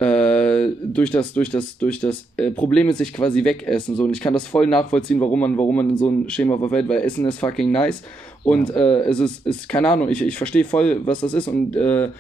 durch das, durch das, durch das äh, Problem mit sich quasi wegessen. So. Und ich kann das voll nachvollziehen, warum man, warum man in so ein Schema verfällt, weil Essen ist fucking nice. Und ja. äh, es ist, ist, keine Ahnung, ich, ich verstehe voll, was das ist. Und äh,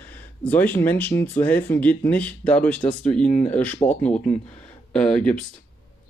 solchen Menschen zu helfen geht nicht dadurch, dass du ihnen äh, Sportnoten äh, gibst.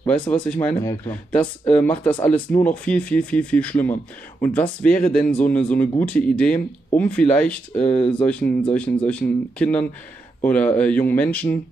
Weißt du, was ich meine? Ja, klar. Das äh, macht das alles nur noch viel, viel, viel, viel schlimmer. Und was wäre denn so eine, so eine gute Idee, um vielleicht äh, solchen, solchen, solchen Kindern oder jungen Menschen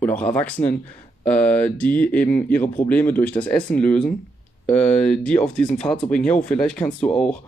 oder auch Erwachsenen, die eben ihre Probleme durch das Essen lösen, die auf diesen Pfad zu bringen, hey, vielleicht kannst du auch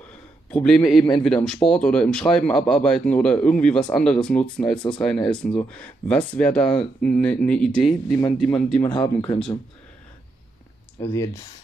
Probleme eben entweder im Sport oder im Schreiben abarbeiten oder irgendwie was anderes nutzen als das reine Essen. So, was wäre da eine ne Idee, die man, die man, die man haben könnte? Also jetzt.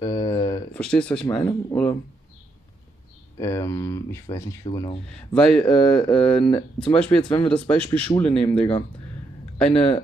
Äh, Verstehst du, was ich meine? Oder? Ähm, ich weiß nicht so genau. Weil, äh, äh, zum Beispiel jetzt, wenn wir das Beispiel Schule nehmen, Digga. Eine,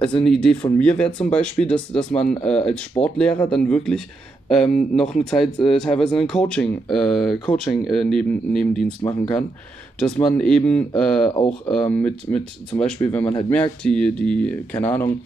also eine Idee von mir wäre zum Beispiel, dass, dass man äh, als Sportlehrer dann wirklich ähm, noch eine Zeit äh, teilweise einen Coaching, äh, Coaching äh, neben, Nebendienst machen kann. Dass man eben äh, auch ähm, mit, mit, zum Beispiel, wenn man halt merkt, die, die, keine Ahnung,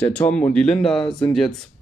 der Tom und die Linda sind jetzt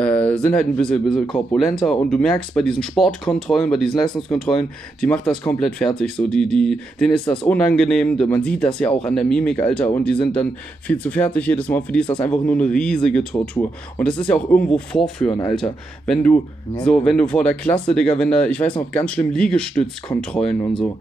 äh, sind halt ein bisschen, bisschen korpulenter und du merkst bei diesen Sportkontrollen, bei diesen Leistungskontrollen, die macht das komplett fertig. So, die, die, denen ist das unangenehm, man sieht das ja auch an der Mimik, Alter, und die sind dann viel zu fertig jedes Mal. Für die ist das einfach nur eine riesige Tortur. Und das ist ja auch irgendwo Vorführen, Alter. Wenn du, ja. so, wenn du vor der Klasse, Digga, wenn da, ich weiß noch, ganz schlimm Liegestützkontrollen und so.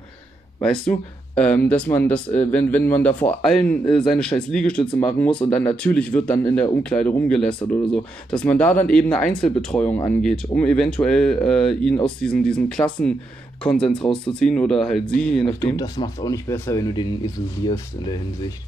Weißt du? Ähm, dass man das, äh, wenn, wenn man da vor allen äh, seine scheiß Liegestütze machen muss und dann natürlich wird dann in der Umkleide rumgelästert oder so, dass man da dann eben eine Einzelbetreuung angeht, um eventuell äh, ihn aus diesem, diesem Klassenkonsens rauszuziehen oder halt sie, je nachdem. Glaub, das macht es auch nicht besser, wenn du den isolierst in der Hinsicht.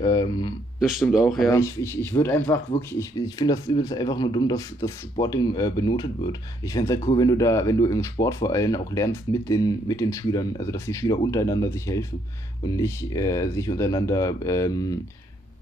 Ähm, das stimmt auch, ja. Ich, ich, ich würde einfach wirklich, ich, ich finde das übelst einfach nur dumm, dass das Sporting äh, benotet wird. Ich fände es halt cool, wenn du da, wenn du im Sport vor allem auch lernst mit den, mit den Schülern, also dass die Schüler untereinander sich helfen und nicht äh, sich untereinander ähm,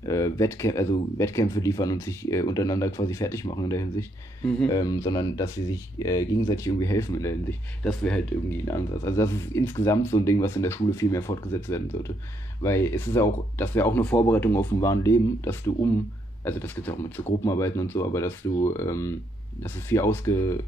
äh, Wettkämpfe, also Wettkämpfe liefern und sich äh, untereinander quasi fertig machen in der Hinsicht, Mhm. ähm, sondern dass sie sich äh, gegenseitig irgendwie helfen in der Hinsicht. Das wäre halt irgendwie ein Ansatz. Also das ist insgesamt so ein Ding, was in der Schule viel mehr fortgesetzt werden sollte. Weil es ist ja auch, das wäre auch eine Vorbereitung auf ein wahren Leben, dass du um, also das gibt es auch mit so Gruppenarbeiten und so, aber dass du, ähm, dass es viel ausgereifter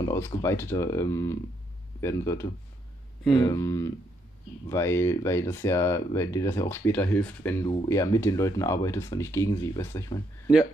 und ausgeweiteter ähm, werden sollte. Hm. Ähm, weil, weil das ja, weil dir das ja auch später hilft, wenn du eher mit den Leuten arbeitest und nicht gegen sie, weißt du, was ich meine? Ja,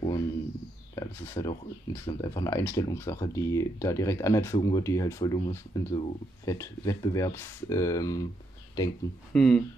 Und ja, das ist halt auch insgesamt einfach eine Einstellungssache, die da direkt anerzogen wird, die halt voll dumm ist in so Wett Wettbewerbsdenken. Ähm, Denken. Hm.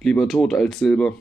Lieber tot als Silber.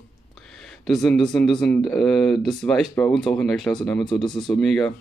Das sind, das sind, das sind, äh, das war echt bei uns auch in der Klasse damit so, das ist so mega.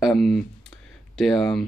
Ähm, der,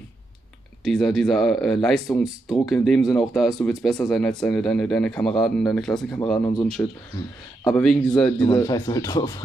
dieser, dieser äh, Leistungsdruck in dem Sinne auch da ist, du willst besser sein als deine, deine, deine Kameraden, deine Klassenkameraden und so ein Shit. Aber wegen dieser, Dieser, halt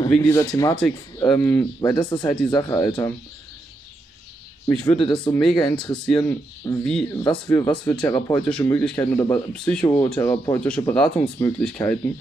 wegen dieser Thematik, ähm, weil das ist halt die Sache, Alter. Mich würde das so mega interessieren, wie, was für, was für therapeutische Möglichkeiten oder psychotherapeutische Beratungsmöglichkeiten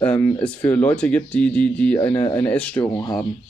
ähm, es für Leute gibt, die, die, die eine, eine Essstörung haben.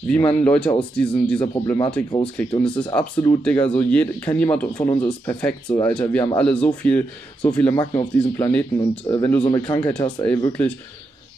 Wie man Leute aus diesen, dieser Problematik rauskriegt. Und es ist absolut, Digga, so jed, kein jemand von uns ist perfekt, so, Alter. Wir haben alle so viel, so viele Macken auf diesem Planeten. Und äh, wenn du so eine Krankheit hast, ey, wirklich,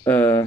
äh,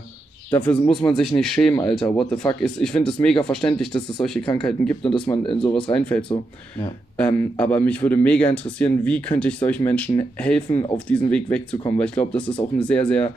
dafür muss man sich nicht schämen, Alter. What the fuck ist. Ich finde es mega verständlich, dass es solche Krankheiten gibt und dass man in sowas reinfällt. So. Ja. Ähm, aber mich würde mega interessieren, wie könnte ich solchen Menschen helfen, auf diesen Weg wegzukommen, weil ich glaube, das ist auch eine sehr, sehr.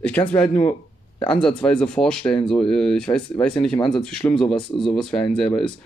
Ich kann es mir halt nur ansatzweise vorstellen. So, äh, ich weiß, weiß ja nicht im Ansatz, wie schlimm sowas, sowas für einen selber ist.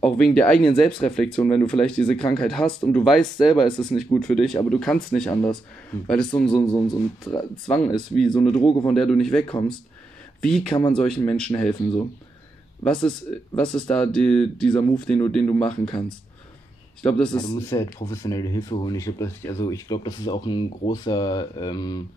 Auch wegen der eigenen Selbstreflexion, wenn du vielleicht diese Krankheit hast und du weißt selber, es ist nicht gut für dich, aber du kannst nicht anders, weil es so ein, so, ein, so, ein, so ein Zwang ist, wie so eine Droge, von der du nicht wegkommst. Wie kann man solchen Menschen helfen so? Was ist, was ist da die, dieser Move, den du, den du machen kannst? Ich glaube, das Ja, ist. du musst halt professionelle Hilfe holen. Ich glaube, das, also ich glaube, das ist auch ein großer ähm,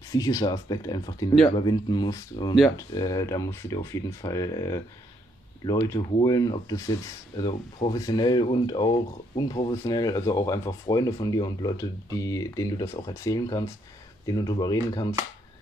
psychischer Aspekt einfach, den du Ja. überwinden musst. Und Ja. äh, da musst du dir auf jeden Fall äh, Leute holen, ob das jetzt also professionell und auch unprofessionell, also auch einfach Freunde von dir und Leute, die, denen du das auch erzählen kannst, denen du drüber reden kannst,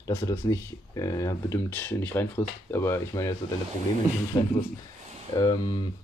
dass du das nicht äh, ja, bestimmt nicht reinfrisst, aber ich meine jetzt so deine Probleme du nicht reinfrisst. ähm,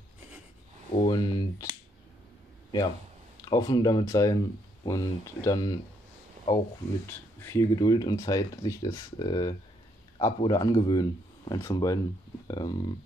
und ja, offen damit sein und dann auch mit viel Geduld und Zeit sich das äh, ab- oder angewöhnen. Eins von beiden. Ähm,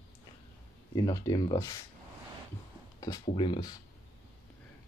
je nachdem, was das Problem ist.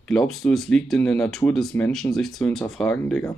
Glaubst du, es liegt in der Natur des Menschen, sich zu hinterfragen, Digga?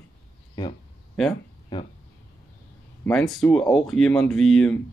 Ja, Ja? Meinst du auch jemand wie.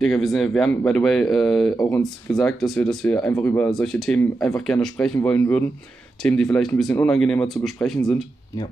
Digga, wir, sind, wir haben, by the way, äh, auch uns gesagt, dass wir, dass wir einfach über solche Themen einfach gerne sprechen wollen würden. Themen, die vielleicht ein bisschen unangenehmer zu besprechen sind. Ja.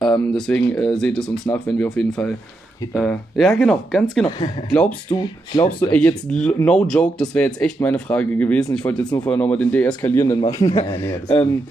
Ähm, deswegen äh, seht es uns nach, wenn wir auf jeden Fall. Äh, ja, genau, ganz genau. Glaubst du, glaubst du, ey, jetzt no joke, das wäre jetzt echt meine Frage gewesen. Ich wollte jetzt nur vorher nochmal den deeskalierenden machen. Ja, nee, ähm,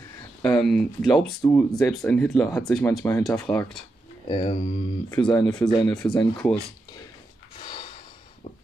ähm, glaubst du, selbst ein Hitler hat sich manchmal hinterfragt ähm, für, seine, für, seine, für seinen Kurs?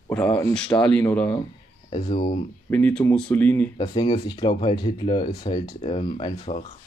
Oder ein Stalin oder also Benito Mussolini? das Ding ist, ich glaube halt, Hitler ist halt ähm, einfach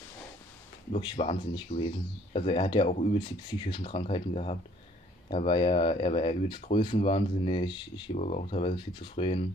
wirklich wahnsinnig gewesen. Also er hat ja auch übelst die psychischen Krankheiten gehabt. Er war ja, er war ja übelst größenwahnsinnig, ich war auch teilweise schizophren.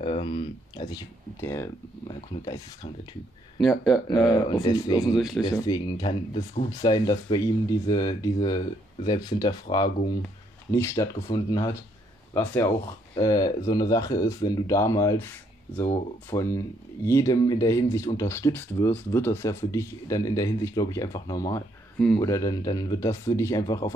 Ähm, also ich, der, man kommt geisteskrank, der Typ. Ja, ja, Äh, ja und offen, deswegen, offensichtlich. Ja. deswegen kann das gut sein, dass bei ihm diese, diese Selbsthinterfragung nicht stattgefunden hat. Was ja auch äh, so eine Sache ist, wenn du damals so von jedem in der Hinsicht unterstützt wirst, wird das ja für dich dann in der Hinsicht, glaube ich, einfach normal. Hm. Oder dann, dann wird das für dich einfach auf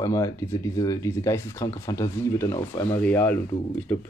einmal, diese, diese, diese geisteskranke Fantasie wird dann auf einmal real und du, ich glaube,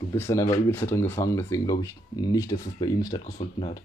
du bist dann einfach übelst da drin gefangen, deswegen glaube ich nicht, dass es bei ihm stattgefunden hat.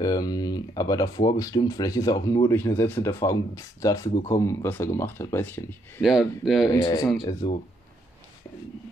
Ähm, aber davor bestimmt, vielleicht ist er auch nur durch eine Selbsthinterfragung dazu gekommen, was er gemacht hat, weiß ich ja nicht. Ja, ja, interessant. Äh, also,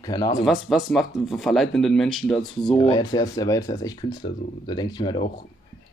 keine Ahnung. Also was, was macht, verleiht denn den Menschen dazu Er so war jetzt erst, er war jetzt erst echt Künstler, so. Da denke ich mir halt auch,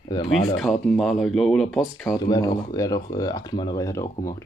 äh, Maler. Briefkartenmaler, glaube oder Er hat Postkartenmaler? auch, er hat auch äh, Aktenmalerei hat er auch gemacht.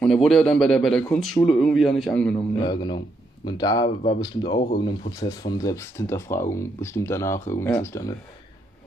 Und er wurde ja dann bei der, bei der Kunstschule irgendwie ja nicht angenommen. Ja, Ne? genau. Und da war bestimmt auch irgendein Prozess von Selbsthinterfragung bestimmt danach irgendwie Ja. zustande.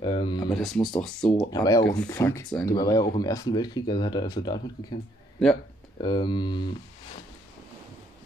Ähm, Aber das muss doch so da war ja auch im Krieg, sein. der war ja auch im Ersten Weltkrieg, also hat er als Soldat mitgekämpft. Ja, Ähm,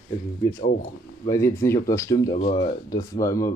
also jetzt auch, weiß ich jetzt nicht, ob das stimmt, aber das war immer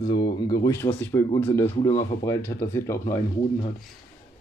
so ein Gerücht, was sich bei uns in der Schule immer verbreitet hat, dass Hitler auch nur einen Hoden hat.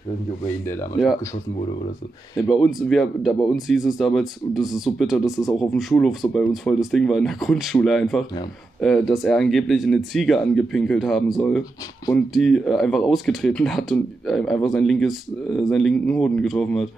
Ich weiß nicht, ob er ihn, der damals Ja. abgeschossen wurde oder so. Ja, bei uns, wir, da bei uns hieß es damals, und das ist so bitter, dass das auch auf dem Schulhof so bei uns voll das Ding war, in der Grundschule einfach, Ja. äh, dass er angeblich eine Ziege angepinkelt haben soll und die äh, einfach ausgetreten hat und äh, einfach sein linkes, äh, seinen linken Hoden getroffen hat.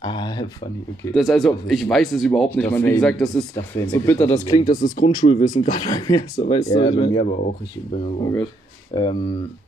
Ah, funny, okay. Das also, ist- ich weiß es überhaupt nicht, das man. Wie gesagt, das ist das so bitter, das klingt, das ist Grundschulwissen gerade bei mir, so weißt ja, du. bei mir aber auch. Ich, mir Oh auch. Gott. Ähm,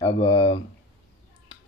aber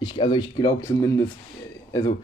ich, also ich glaube zumindest, äh, also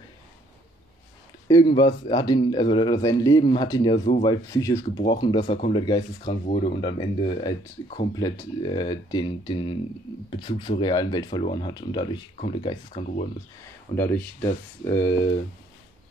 irgendwas hat ihn, also sein Leben hat ihn ja so weit psychisch gebrochen, dass er komplett geisteskrank wurde und am Ende halt komplett äh, den, den Bezug zur realen Welt verloren hat und dadurch komplett geisteskrank geworden ist. Und dadurch, dass äh,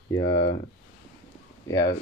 ja, er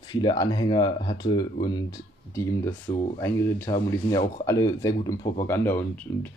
viele Anhänger hatte und die ihm das so eingeredet haben und die sind ja auch alle sehr gut in Propaganda und, und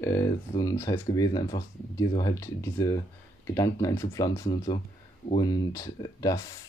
äh, so ein Scheiß gewesen, einfach dir so halt diese Gedanken einzupflanzen und so. Und das,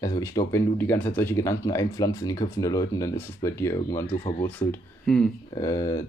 also ich glaube, wenn du die ganze Zeit solche Gedanken einpflanzt in die Köpfen der Leuten, dann ist es bei dir irgendwann so verwurzelt, Hm. äh,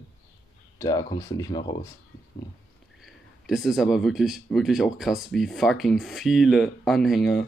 da kommst du nicht mehr raus. Das ist aber wirklich, wirklich auch krass, wie fucking viele Anhänger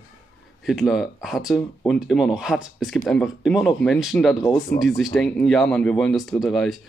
Hitler hatte und immer noch hat. Es gibt einfach immer noch Menschen da draußen, die sich denken, ja Mann, wir wollen das Dritte Reich.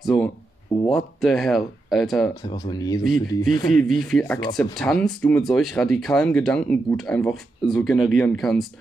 So, what the hell, Alter. Das ist einfach so ein Jesus Wie, für die. wie viel, wie viel Akzeptanz du mit solch radikalem Gedankengut einfach so generieren kannst.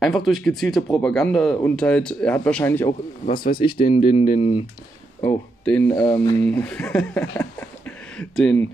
Einfach durch gezielte Propaganda und halt, er hat wahrscheinlich auch, was weiß ich, den, den, den, oh, den, ähm, den,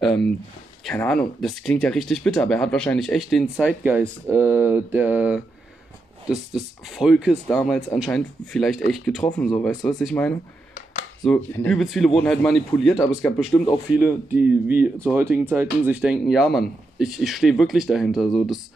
ähm, keine Ahnung, das klingt ja richtig bitter, aber er hat wahrscheinlich echt den Zeitgeist äh, der, des, des Volkes damals anscheinend vielleicht echt getroffen, so, weißt du, was ich meine? So, übelst viele wurden halt manipuliert, aber es gab bestimmt auch viele, die wie zu heutigen Zeiten sich denken, ja Mann, ich, ich stehe wirklich dahinter, so, das,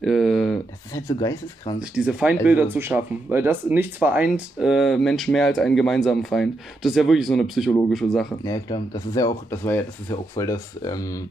äh, Das ist halt so geisteskrank. sich diese Feindbilder Also- zu schaffen, weil das nichts vereint äh, Menschen mehr als einen gemeinsamen Feind. Das ist ja wirklich so eine psychologische Sache. Ja, klar. Das ist ja auch, das war ja, das ist ja auch voll das, ähm,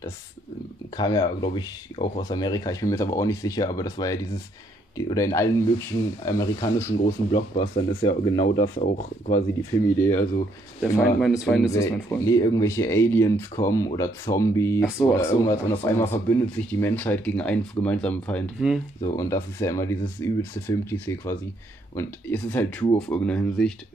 das ähm, kam ja, glaube ich, auch aus Amerika. Ich bin mir jetzt aber auch nicht sicher, aber das war ja dieses, die, oder in allen möglichen amerikanischen großen Blockbustern ist ja genau das auch quasi die Filmidee. Also Der Feind meines Feindes ist mein Freund. Nee, irgendwelche Aliens kommen oder Zombies Ach so, oder so, irgendwas und auf so, einmal verbündet sich die Menschheit gegen einen gemeinsamen Feind. Mhm. So, und das ist ja immer dieses übelste Filmklischee quasi. Und es ist halt true auf irgendeiner Hinsicht,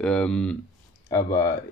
ähm, aber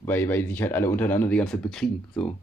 weil, weil sich halt alle untereinander die ganze Zeit bekriegen. So.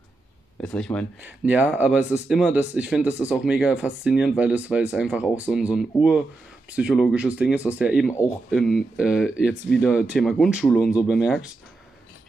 Weißt du, was ich meine? Ja, aber es ist immer das, ich finde, das ist auch mega faszinierend, weil das, weil es einfach auch so ein, so ein urpsychologisches Ding ist, was du ja eben auch in, äh, jetzt wieder Thema Grundschule und so bemerkst.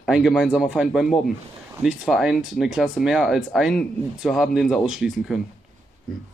Ein gemeinsamer Feind beim Mobben. Nichts vereint eine Klasse mehr, als einen zu haben, den sie ausschließen können.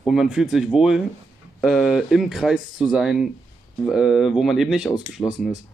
Und man fühlt sich wohl, äh, im Kreis zu sein, äh, wo man eben nicht ausgeschlossen ist.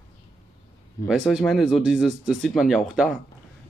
Weißt du, was ich meine? So dieses, das sieht man ja auch da.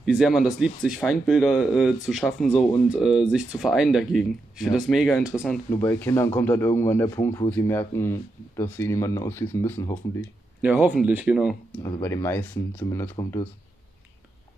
Wie sehr man das liebt, sich Feindbilder äh, zu schaffen so und äh, sich zu vereinen dagegen. Ich finde Ja. das mega interessant. Nur bei Kindern kommt dann irgendwann der Punkt, wo sie merken, dass sie niemanden ausschließen müssen, hoffentlich. Ja, hoffentlich, genau. Also bei den meisten zumindest kommt das.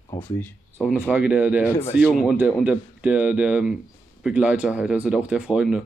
Hoffe ich. Ist auch eine Frage der, der Erziehung und der und der, der, der Begleiter halt, also auch der Freunde.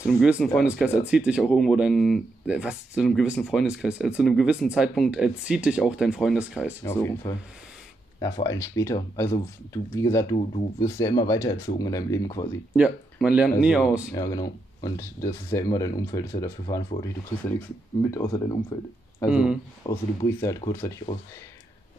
Zu einem gewissen Freundeskreis ja. erzieht dich auch irgendwo dein. äh, Was? Zu einem gewissen Freundeskreis? Äh, zu einem gewissen Zeitpunkt erzieht dich auch dein Freundeskreis. Ja, auf so. jeden Fall. Ja, vor allem später. Also du, wie gesagt, du, du wirst ja immer weiter erzogen in deinem Leben quasi. Ja, man lernt nie Also, aus. Ja, genau. Und das ist ja immer dein Umfeld, ist ja dafür verantwortlich. Du kriegst ja nichts mit außer dein Umfeld. Also, Mhm. außer du brichst halt kurzzeitig aus.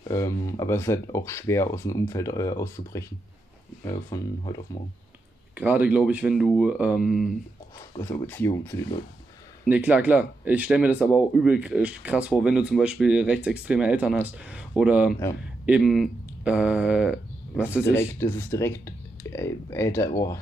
Ähm, aber es ist halt auch schwer, aus dem Umfeld äh, auszubrechen. Äh, von heute auf morgen. Gerade glaube ich, wenn du. Ähm, Du hast eine Beziehung zu den Leuten. Nee, klar, klar. Ich stelle mir das aber auch übel k- krass vor, wenn du zum Beispiel rechtsextreme Eltern hast. Oder Ja. Eben, äh, was ist ist ich? direkt, das ist direkt, ey, Alter, boah.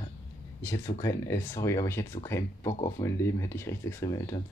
Ich hätte so keinen, ey, sorry, aber ich hätte so keinen Bock auf mein Leben, hätte ich rechtsextreme Eltern.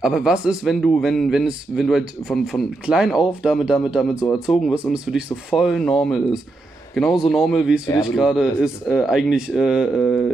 Aber was ist, wenn du, wenn, wenn es, wenn du halt von, von klein auf damit, damit, damit so erzogen wirst und es für dich so voll normal ist? Genauso normal, wie es für Ja, dich gerade ist, äh, eigentlich äh,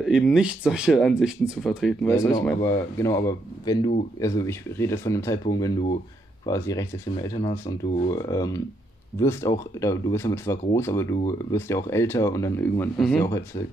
äh, eben nicht solche Ansichten zu vertreten. Weißt du, ja, was genau, ich meine? aber genau, aber wenn du, also ich rede jetzt von dem Zeitpunkt, wenn du quasi rechtsextreme Eltern hast und du ähm, wirst auch, du wirst damit zwar groß, aber du wirst ja auch älter und dann irgendwann hast du Mhm. ja auch erzählt,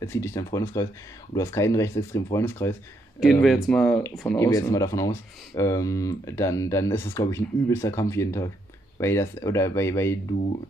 erzieht dich dein Freundeskreis und du hast keinen rechtsextremen Freundeskreis, Gehen ähm, wir jetzt mal von gehen aus. wir jetzt ne? mal davon aus, ähm, dann, dann ist es, glaube ich, ein übelster Kampf jeden Tag. Weil das, oder weil, weil du,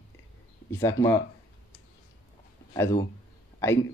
ich sag mal, also, eigen,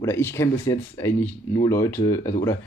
oder ich kenne bis jetzt eigentlich nur Leute, also, oder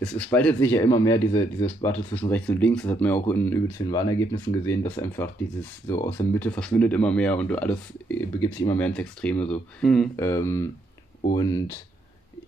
es, es spaltet sich ja immer mehr, diese, diese Sparte zwischen rechts und links. Das hat man ja auch in übelst vielen Wahlergebnissen gesehen, dass einfach dieses so aus der Mitte verschwindet immer mehr und alles äh, begibt sich immer mehr ins Extreme so. Mhm. Ähm, und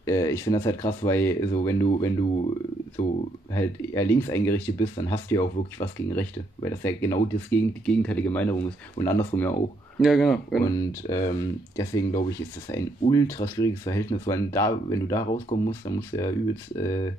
äh, ich finde das halt krass, weil so wenn du, wenn du so halt eher links eingerichtet bist, dann hast du ja auch wirklich was gegen Rechte, weil das ja genau das gegen, die gegenteilige Meinung ist und andersrum ja auch. Ja, genau. genau. Und ähm, deswegen glaube ich, ist das ein ultra schwieriges Verhältnis, weil da, wenn du da rauskommen musst, dann musst du ja übelst äh,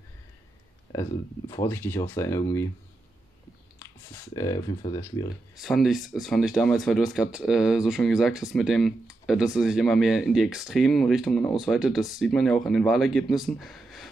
also vorsichtig auch sein irgendwie. Das ist äh, auf jeden Fall sehr schwierig. Das fand ich, das fand ich damals, weil du es gerade äh, so schon gesagt hast, mit dem, äh, dass es sich immer mehr in die extremen Richtungen ausweitet. Das sieht man ja auch an den Wahlergebnissen.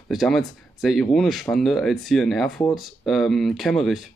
Was ich damals sehr ironisch fand, als hier in Erfurt ähm, Kemmerich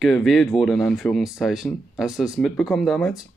gewählt wurde, in Anführungszeichen. Hast du das mitbekommen damals?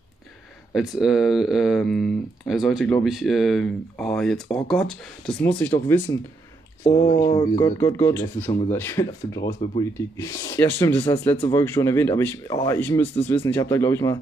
Als äh, ähm, er sollte, glaube ich, äh, oh, jetzt, oh Gott, das muss ich doch wissen. Oh Gott, Gott, Gott. Ich habe letztens schon gesagt, ich bin absolut raus bei Politik. Ja, stimmt, das hast du letzte Folge schon erwähnt, aber ich, oh, ich müsste es wissen. Ich habe da, glaube ich, mal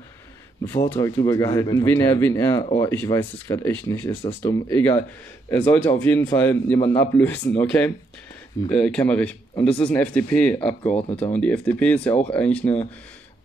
einen Vortrag drüber gehalten. Wen er, wen er, oh, ich weiß es gerade echt nicht, ist das dumm. Egal. Er sollte auf jeden Fall jemanden ablösen, okay? Äh, Kemmerich. Und das ist ein FDP-Abgeordneter. Und die FDP ist ja auch eigentlich eine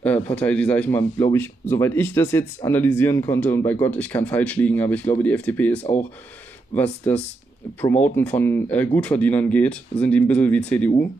äh, Partei, die, sage ich mal, glaube ich, soweit ich das jetzt analysieren konnte, und bei Gott, ich kann falsch liegen, aber ich glaube, die FDP ist auch, was das Promoten von äh, Gutverdienern geht, sind die ein bisschen wie CDU.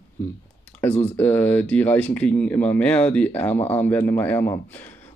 Also äh, die Reichen kriegen immer mehr, die Ärmer, Armen werden immer ärmer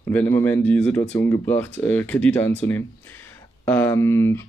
und werden immer mehr in die Situation gebracht, äh, Kredite anzunehmen. Ähm,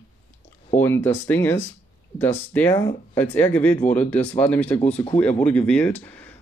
und das Ding ist, dass der, als er gewählt wurde, das war nämlich der große Coup, er wurde gewählt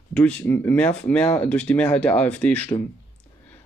durch, mehr, mehr, durch die Mehrheit der AfD-Stimmen.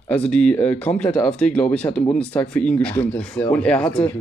Also die äh, komplette AfD, glaube ich, hat im Bundestag für ihn gestimmt. das ist ja und er hatte,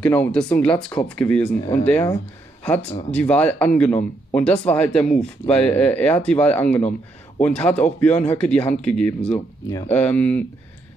genau, das ist so ein Glatzkopf gewesen. und der hat die Wahl angenommen. Und das war halt der Move, weil äh, er hat die Wahl angenommen und hat auch Björn Höcke die Hand gegeben. So. Ja. Ähm,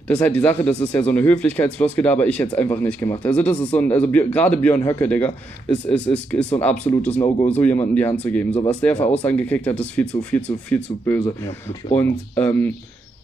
das ist halt die Sache, das ist ja so eine Höflichkeitsfloskel da, aber ich hätte es einfach nicht gemacht. Also das ist so ein, also gerade Björn Höcke, Digga, ist, ist, ist, ist so ein absolutes No-Go, so jemanden die Hand zu geben. So was der für Aussagen gekriegt hat, ist viel zu, viel zu, viel zu böse. Ja, Und ähm,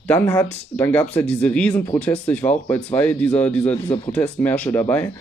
dann hat, dann gab es ja diese Riesenproteste, ich war auch bei zwei dieser, dieser, dieser Protestmärsche dabei.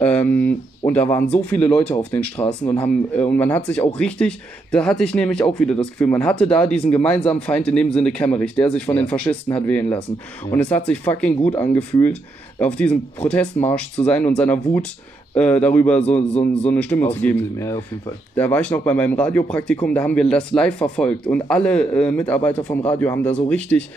Ähm, und da waren so viele Leute auf den Straßen und haben äh, und man hat sich auch richtig, da hatte ich nämlich auch wieder das Gefühl, man hatte da diesen gemeinsamen Feind in dem Sinne Kämmerich, der sich von den Faschisten hat wählen lassen. Und es hat sich fucking gut angefühlt, auf diesem Protestmarsch zu sein und seiner Wut äh, darüber so, so, so eine Stimme zu geben Ja, auf jeden Fall. da war ich noch bei meinem Radiopraktikum, da haben wir das live verfolgt und alle äh, Mitarbeiter vom Radio haben da so richtig,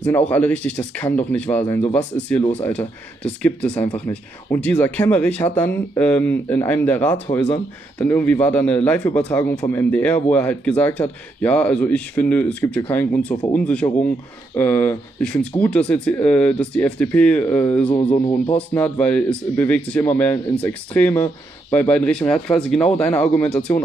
sind auch alle richtig, das kann doch nicht wahr sein. So, was ist hier los, Alter? Das gibt es einfach nicht. Und dieser Kemmerich hat dann ähm, in einem der Rathäusern, dann irgendwie war da eine Live-Übertragung vom MDR, wo er halt gesagt hat, ja, also ich finde, es gibt hier keinen Grund zur Verunsicherung. Äh, ich finde es gut, dass jetzt äh, dass die FDP äh, so, so einen hohen Posten hat, weil es bewegt sich immer mehr ins Extreme bei beiden Richtungen. Er hat quasi genau deine Argumentation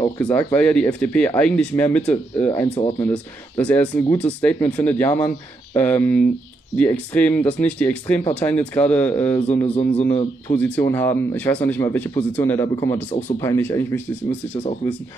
auch gesagt, weil ja die FDP eigentlich mehr Mitte äh, einzuordnen ist. Dass er es ein gutes Statement findet, ja man, ähm, die Extremen, dass nicht die Extremparteien jetzt gerade äh, so, eine, so, so eine Position haben. Ich weiß noch nicht mal, welche Position er da bekommen hat, das ist auch so peinlich, eigentlich müsste ich, müsste ich das auch wissen.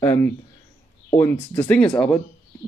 Ähm, und das Ding ist aber,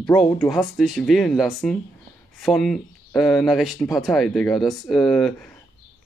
Bro, du hast dich wählen lassen von äh, einer rechten Partei, Digga. Das, äh,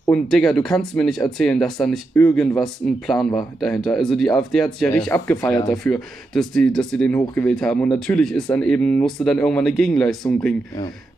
und Digga, du kannst mir nicht erzählen, dass da nicht irgendwas ein Plan war dahinter. Also die AfD hat sich ja, Ja, richtig abgefeiert klar. dafür, dass die, dass die den hochgewählt haben. Und natürlich ist dann eben, musste dann irgendwann eine Gegenleistung bringen.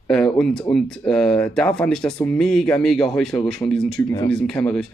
Ja. Äh, und und äh, da fand ich das so mega, mega heuchlerisch von diesem Typen, von Ja. diesem Kämmerich.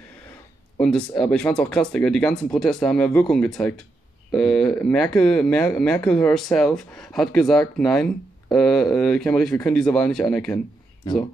Und das, aber ich fand's auch krass, Digga. Die ganzen Proteste haben ja Wirkung gezeigt. Äh, Merkel, Mer Merkel herself hat gesagt, nein, äh, äh, Kämmerich, wir können diese Wahl nicht anerkennen. So.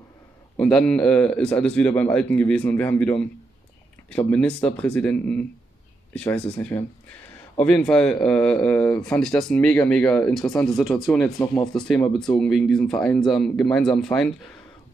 Und dann äh, ist alles wieder beim Alten gewesen und wir haben wieder, ich glaube, Ministerpräsidenten, ich weiß es nicht mehr. Auf jeden Fall äh, äh, fand ich das eine mega, mega interessante Situation, jetzt nochmal auf das Thema bezogen, wegen diesem gemeinsamen Feind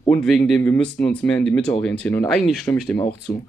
und wegen dem, wir müssten uns mehr in die Mitte orientieren. Und eigentlich stimme ich dem auch zu.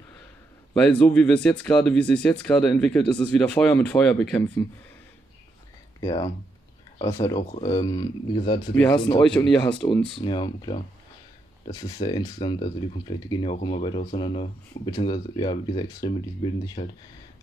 Weil so wie wir es jetzt gerade, wie es sich jetzt gerade entwickelt, ist es wieder Feuer mit Feuer bekämpfen. Ja. Aber es ist halt auch, ähm, wie gesagt, Wir hassen euch und ihr hasst uns. Ja, klar. Das ist ja insgesamt, also die Konflikte gehen ja auch immer weiter auseinander. Beziehungsweise, ja, diese Extreme, die bilden sich halt.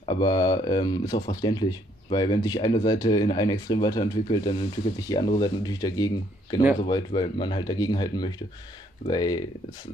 Aber ähm, ist auch verständlich. Weil wenn sich eine Seite in ein Extrem weiterentwickelt, dann entwickelt sich die andere Seite natürlich dagegen genauso ja. weit, weil man halt dagegen halten möchte. Weil es,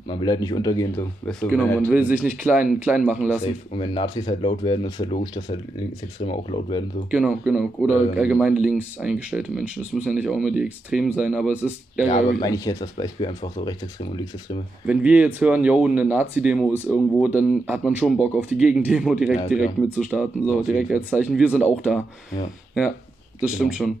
man will halt nicht untergehen, so. Weißt du, genau, man, halt, will sich nicht klein, klein machen lassen. Safe. Und wenn Nazis halt laut werden, ist ja logisch, dass halt Linksextreme auch laut werden, so. Genau, genau. Oder ähm, allgemein links eingestellte Menschen. Das müssen ja nicht auch immer die Extremen sein, aber es ist. Ja, ja aber meine ich jetzt als Beispiel einfach so Rechtsextreme und Linksextreme. Wenn wir jetzt hören, yo, eine Nazi-Demo ist irgendwo, dann hat man schon Bock auf die Gegendemo direkt, ja, direkt mitzustarten. So, direkt als Zeichen, wir sind auch da. Ja. Ja, das genau. stimmt schon.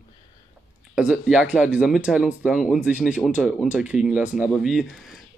Also, ja klar, dieser Mitteilungsdrang und sich nicht unter, unterkriegen lassen, aber wie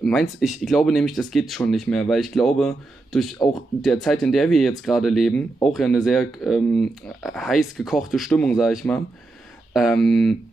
Meinst ich, ich glaube nämlich, das geht schon nicht mehr, weil ich glaube, durch auch der Zeit, in der wir jetzt gerade leben, auch ja eine sehr ähm, heiß gekochte Stimmung, sag ich mal. Ähm,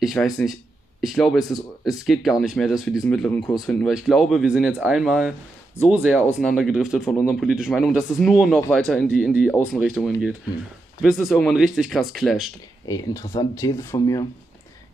ich weiß nicht, ich glaube, es, ist, es geht gar nicht mehr, dass wir diesen mittleren Kurs finden, weil ich glaube, wir sind jetzt einmal so sehr auseinandergedriftet von unseren politischen Meinungen, dass es nur noch weiter in die, in die Außenrichtungen geht. Hm. Bis es irgendwann richtig krass clasht. Ey, interessante These von mir.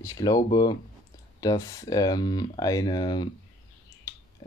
Ich glaube, dass ähm, eine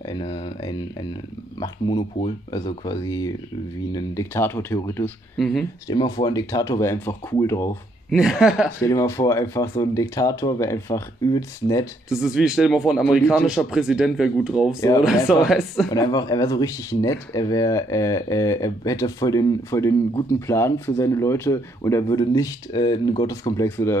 eine, ein, ein Machtmonopol, also quasi wie ein Diktator theoretisch. Mhm. Stell dir mal vor, ein Diktator wäre einfach cool drauf. stell dir mal vor, einfach so ein Diktator wäre einfach übelst nett. Das ist wie, stell dir mal vor, ein amerikanischer Politisch. Präsident wäre gut drauf, so, ja, oder so, weißt du? Und einfach, er wäre so richtig nett, er wäre, äh, äh, er hätte voll den, voll den guten Plan für seine Leute und er würde nicht äh, einen Gotteskomplex oder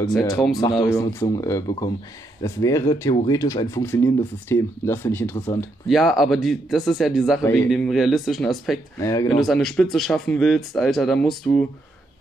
irgendeine Machtausnutzung äh, bekommen. Das wäre theoretisch ein funktionierendes System. Und das finde ich interessant. Ja, aber die, das ist ja die Sache Weil, wegen dem realistischen Aspekt. Ja, genau. Wenn du es an eine Spitze schaffen willst, Alter, dann musst du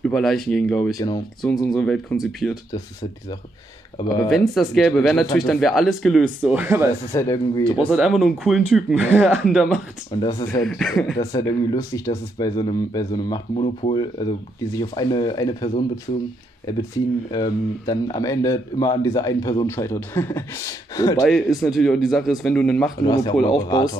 über Leichen gehen, glaube ich. Genau. So ist unsere Welt konzipiert. Das ist halt die Sache. Aber, Aber wenn es das gäbe, wäre natürlich, dann wäre alles gelöst so. das ist halt irgendwie. Du brauchst halt einfach nur einen coolen Typen ja. an der Macht. Und das ist halt, das ist halt irgendwie lustig, dass es bei so einem, bei so einem Machtmonopol, also die sich auf eine, eine Person bezogen, beziehen, ähm, dann am Ende immer an dieser einen Person scheitert. Wobei ist natürlich auch die Sache ist, wenn du ein Machtmonopol ja aufbaust,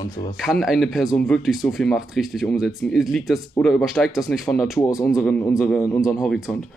kann eine Person wirklich so viel Macht richtig umsetzen? Liegt das oder übersteigt das nicht von Natur aus unseren, unseren, unseren Horizont?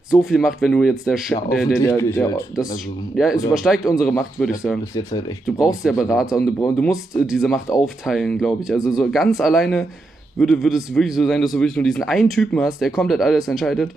So viel Macht, wenn du jetzt der, ja, der, der, der, der halt. das, also, ja, es übersteigt unsere Macht, würde ich sagen. Halt du brauchst ja Berater und du, du musst äh, diese Macht aufteilen, glaube ich. Also so ganz alleine würde, würde es wirklich so sein, dass du wirklich nur diesen einen Typen hast, der komplett alles entscheidet.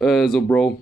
Ja. Äh, so, Bro.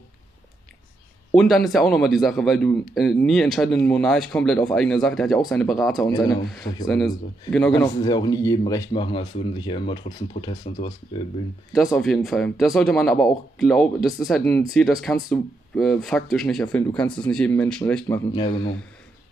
Und dann ist ja auch nochmal die Sache, weil du äh, nie entscheidenden Monarch komplett auf eigene Sache, der hat ja auch seine Berater und genau, seine. seine so. Genau, genau. Das ist ja auch nie jedem recht machen, als würden sich ja immer trotzdem Proteste und sowas äh, bilden. Das auf jeden Fall. Das sollte man aber auch glauben, das ist halt ein Ziel, das kannst du äh, faktisch nicht erfüllen. Du kannst es nicht jedem Menschen recht machen. Ja, genau.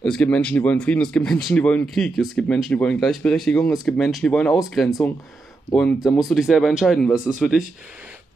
Es gibt Menschen, die wollen Frieden, es gibt Menschen, die wollen Krieg, es gibt Menschen, die wollen Gleichberechtigung, es gibt Menschen, die wollen Ausgrenzung. Und da musst du dich selber entscheiden, was ist für dich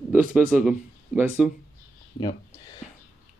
das Bessere, weißt du? Ja.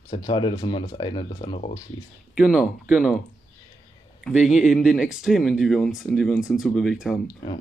Es ist halt schade, dass man das eine das andere ausliest. Genau, genau. Wegen eben den Extremen, in die wir uns, in die wir uns hinzubewegt haben. Ja.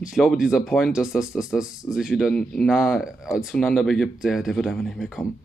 Ich glaube, dieser Point, dass das, dass das sich wieder nah zueinander begibt, der, der wird einfach nicht mehr kommen.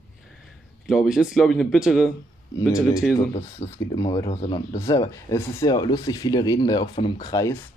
Glaube ich. Ist, glaube ich, eine bittere, bittere nee, nee, These. Glaub, das, das geht immer weiter auseinander. Das ist ja, es ist ja lustig, viele reden da auch von einem Kreis.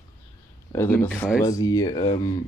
Also in das Kreis? ist quasi, ähm,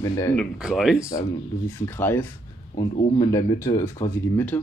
wenn der. In einem Kreis? Sagen, du siehst einen Kreis und oben in der Mitte ist quasi die Mitte.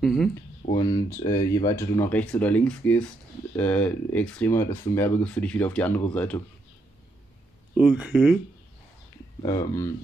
Mhm. Und äh, je weiter du nach rechts oder links gehst, äh, extremer, desto mehr begibst du dich wieder auf die andere Seite. Okay. Ähm,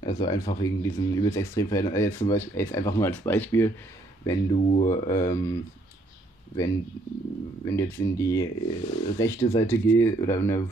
also einfach wegen diesen übelst extremen Verhältnissen. Also jetzt zum Beispiel, jetzt einfach mal als Beispiel, wenn du ähm, wenn, wenn du jetzt in die äh, rechte Seite gehst oder eine,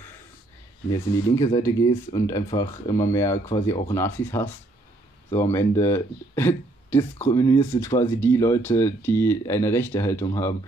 wenn du jetzt in die linke Seite gehst und einfach immer mehr quasi auch Nazis hast, so am Ende diskriminierst du quasi die Leute, die eine rechte Haltung haben.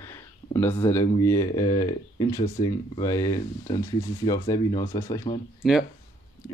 Und das ist halt irgendwie äh, interesting, weil dann fühlt es wieder auf selber hinaus, weißt du, was ich meine? Ja.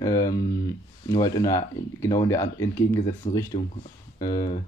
Ähm, nur halt in der, genau in der entgegengesetzten Richtung. Äh,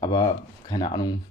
aber keine Ahnung,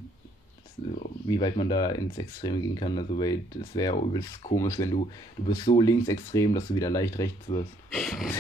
wie weit man da ins Extreme gehen kann. Also, weil das wäre übelst komisch, wenn du, du bist so linksextrem, dass du wieder leicht rechts wirst.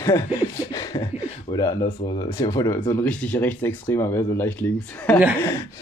Oder andersrum. So ein richtig Rechtsextremer wäre so leicht links. ja.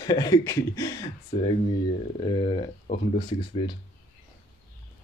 das wäre irgendwie äh, auch ein lustiges Bild.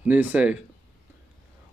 Nee, safe.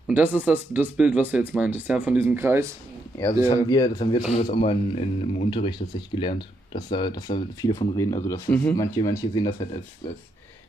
Und das ist das, das Bild, was du jetzt meintest, ja, von diesem Kreis. Ja, das haben wir, das haben wir zumindest auch mal in, in, im Unterricht tatsächlich gelernt dass da, dass da viele von reden. Also dass mhm. manche, manche sehen das halt als, als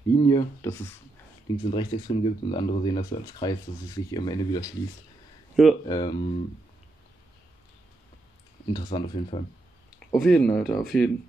Linie, dass es links und rechtsextrem gibt und andere sehen das als Kreis, dass es sich am Ende wieder schließt. Ja. Ähm, interessant auf jeden Fall. Auf jeden, Alter, auf jeden.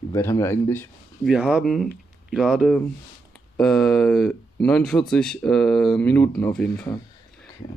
Wie weit haben wir eigentlich? Wir haben gerade äh, 49 äh, Minuten auf jeden Fall. Okay.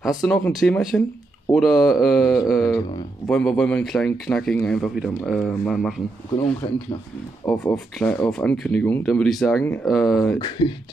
Hast du noch ein Themachen? Oder äh, äh, wollen, wir, wollen wir einen kleinen Knackigen einfach wieder äh, mal machen? Auch einen kleinen Knack geben. Auf, auf, auf Ankündigung. Dann würde ich sagen, äh,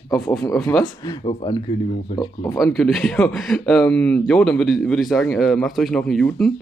auf, auf, auf was? Auf Ankündigung finde ich gut. Auf Ankündigung. ähm, jo, dann würde ich, würd ich sagen, äh, macht euch noch einen Juten.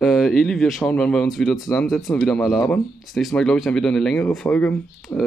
Äh, Eli, wir schauen, wann wir uns wieder zusammensetzen und wieder mal labern. Das nächste Mal, glaube ich, dann wieder eine längere Folge.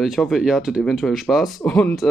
Ich hoffe, ihr hattet eventuell Spaß und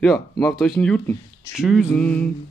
ja, macht euch einen Juten. Tschüssen.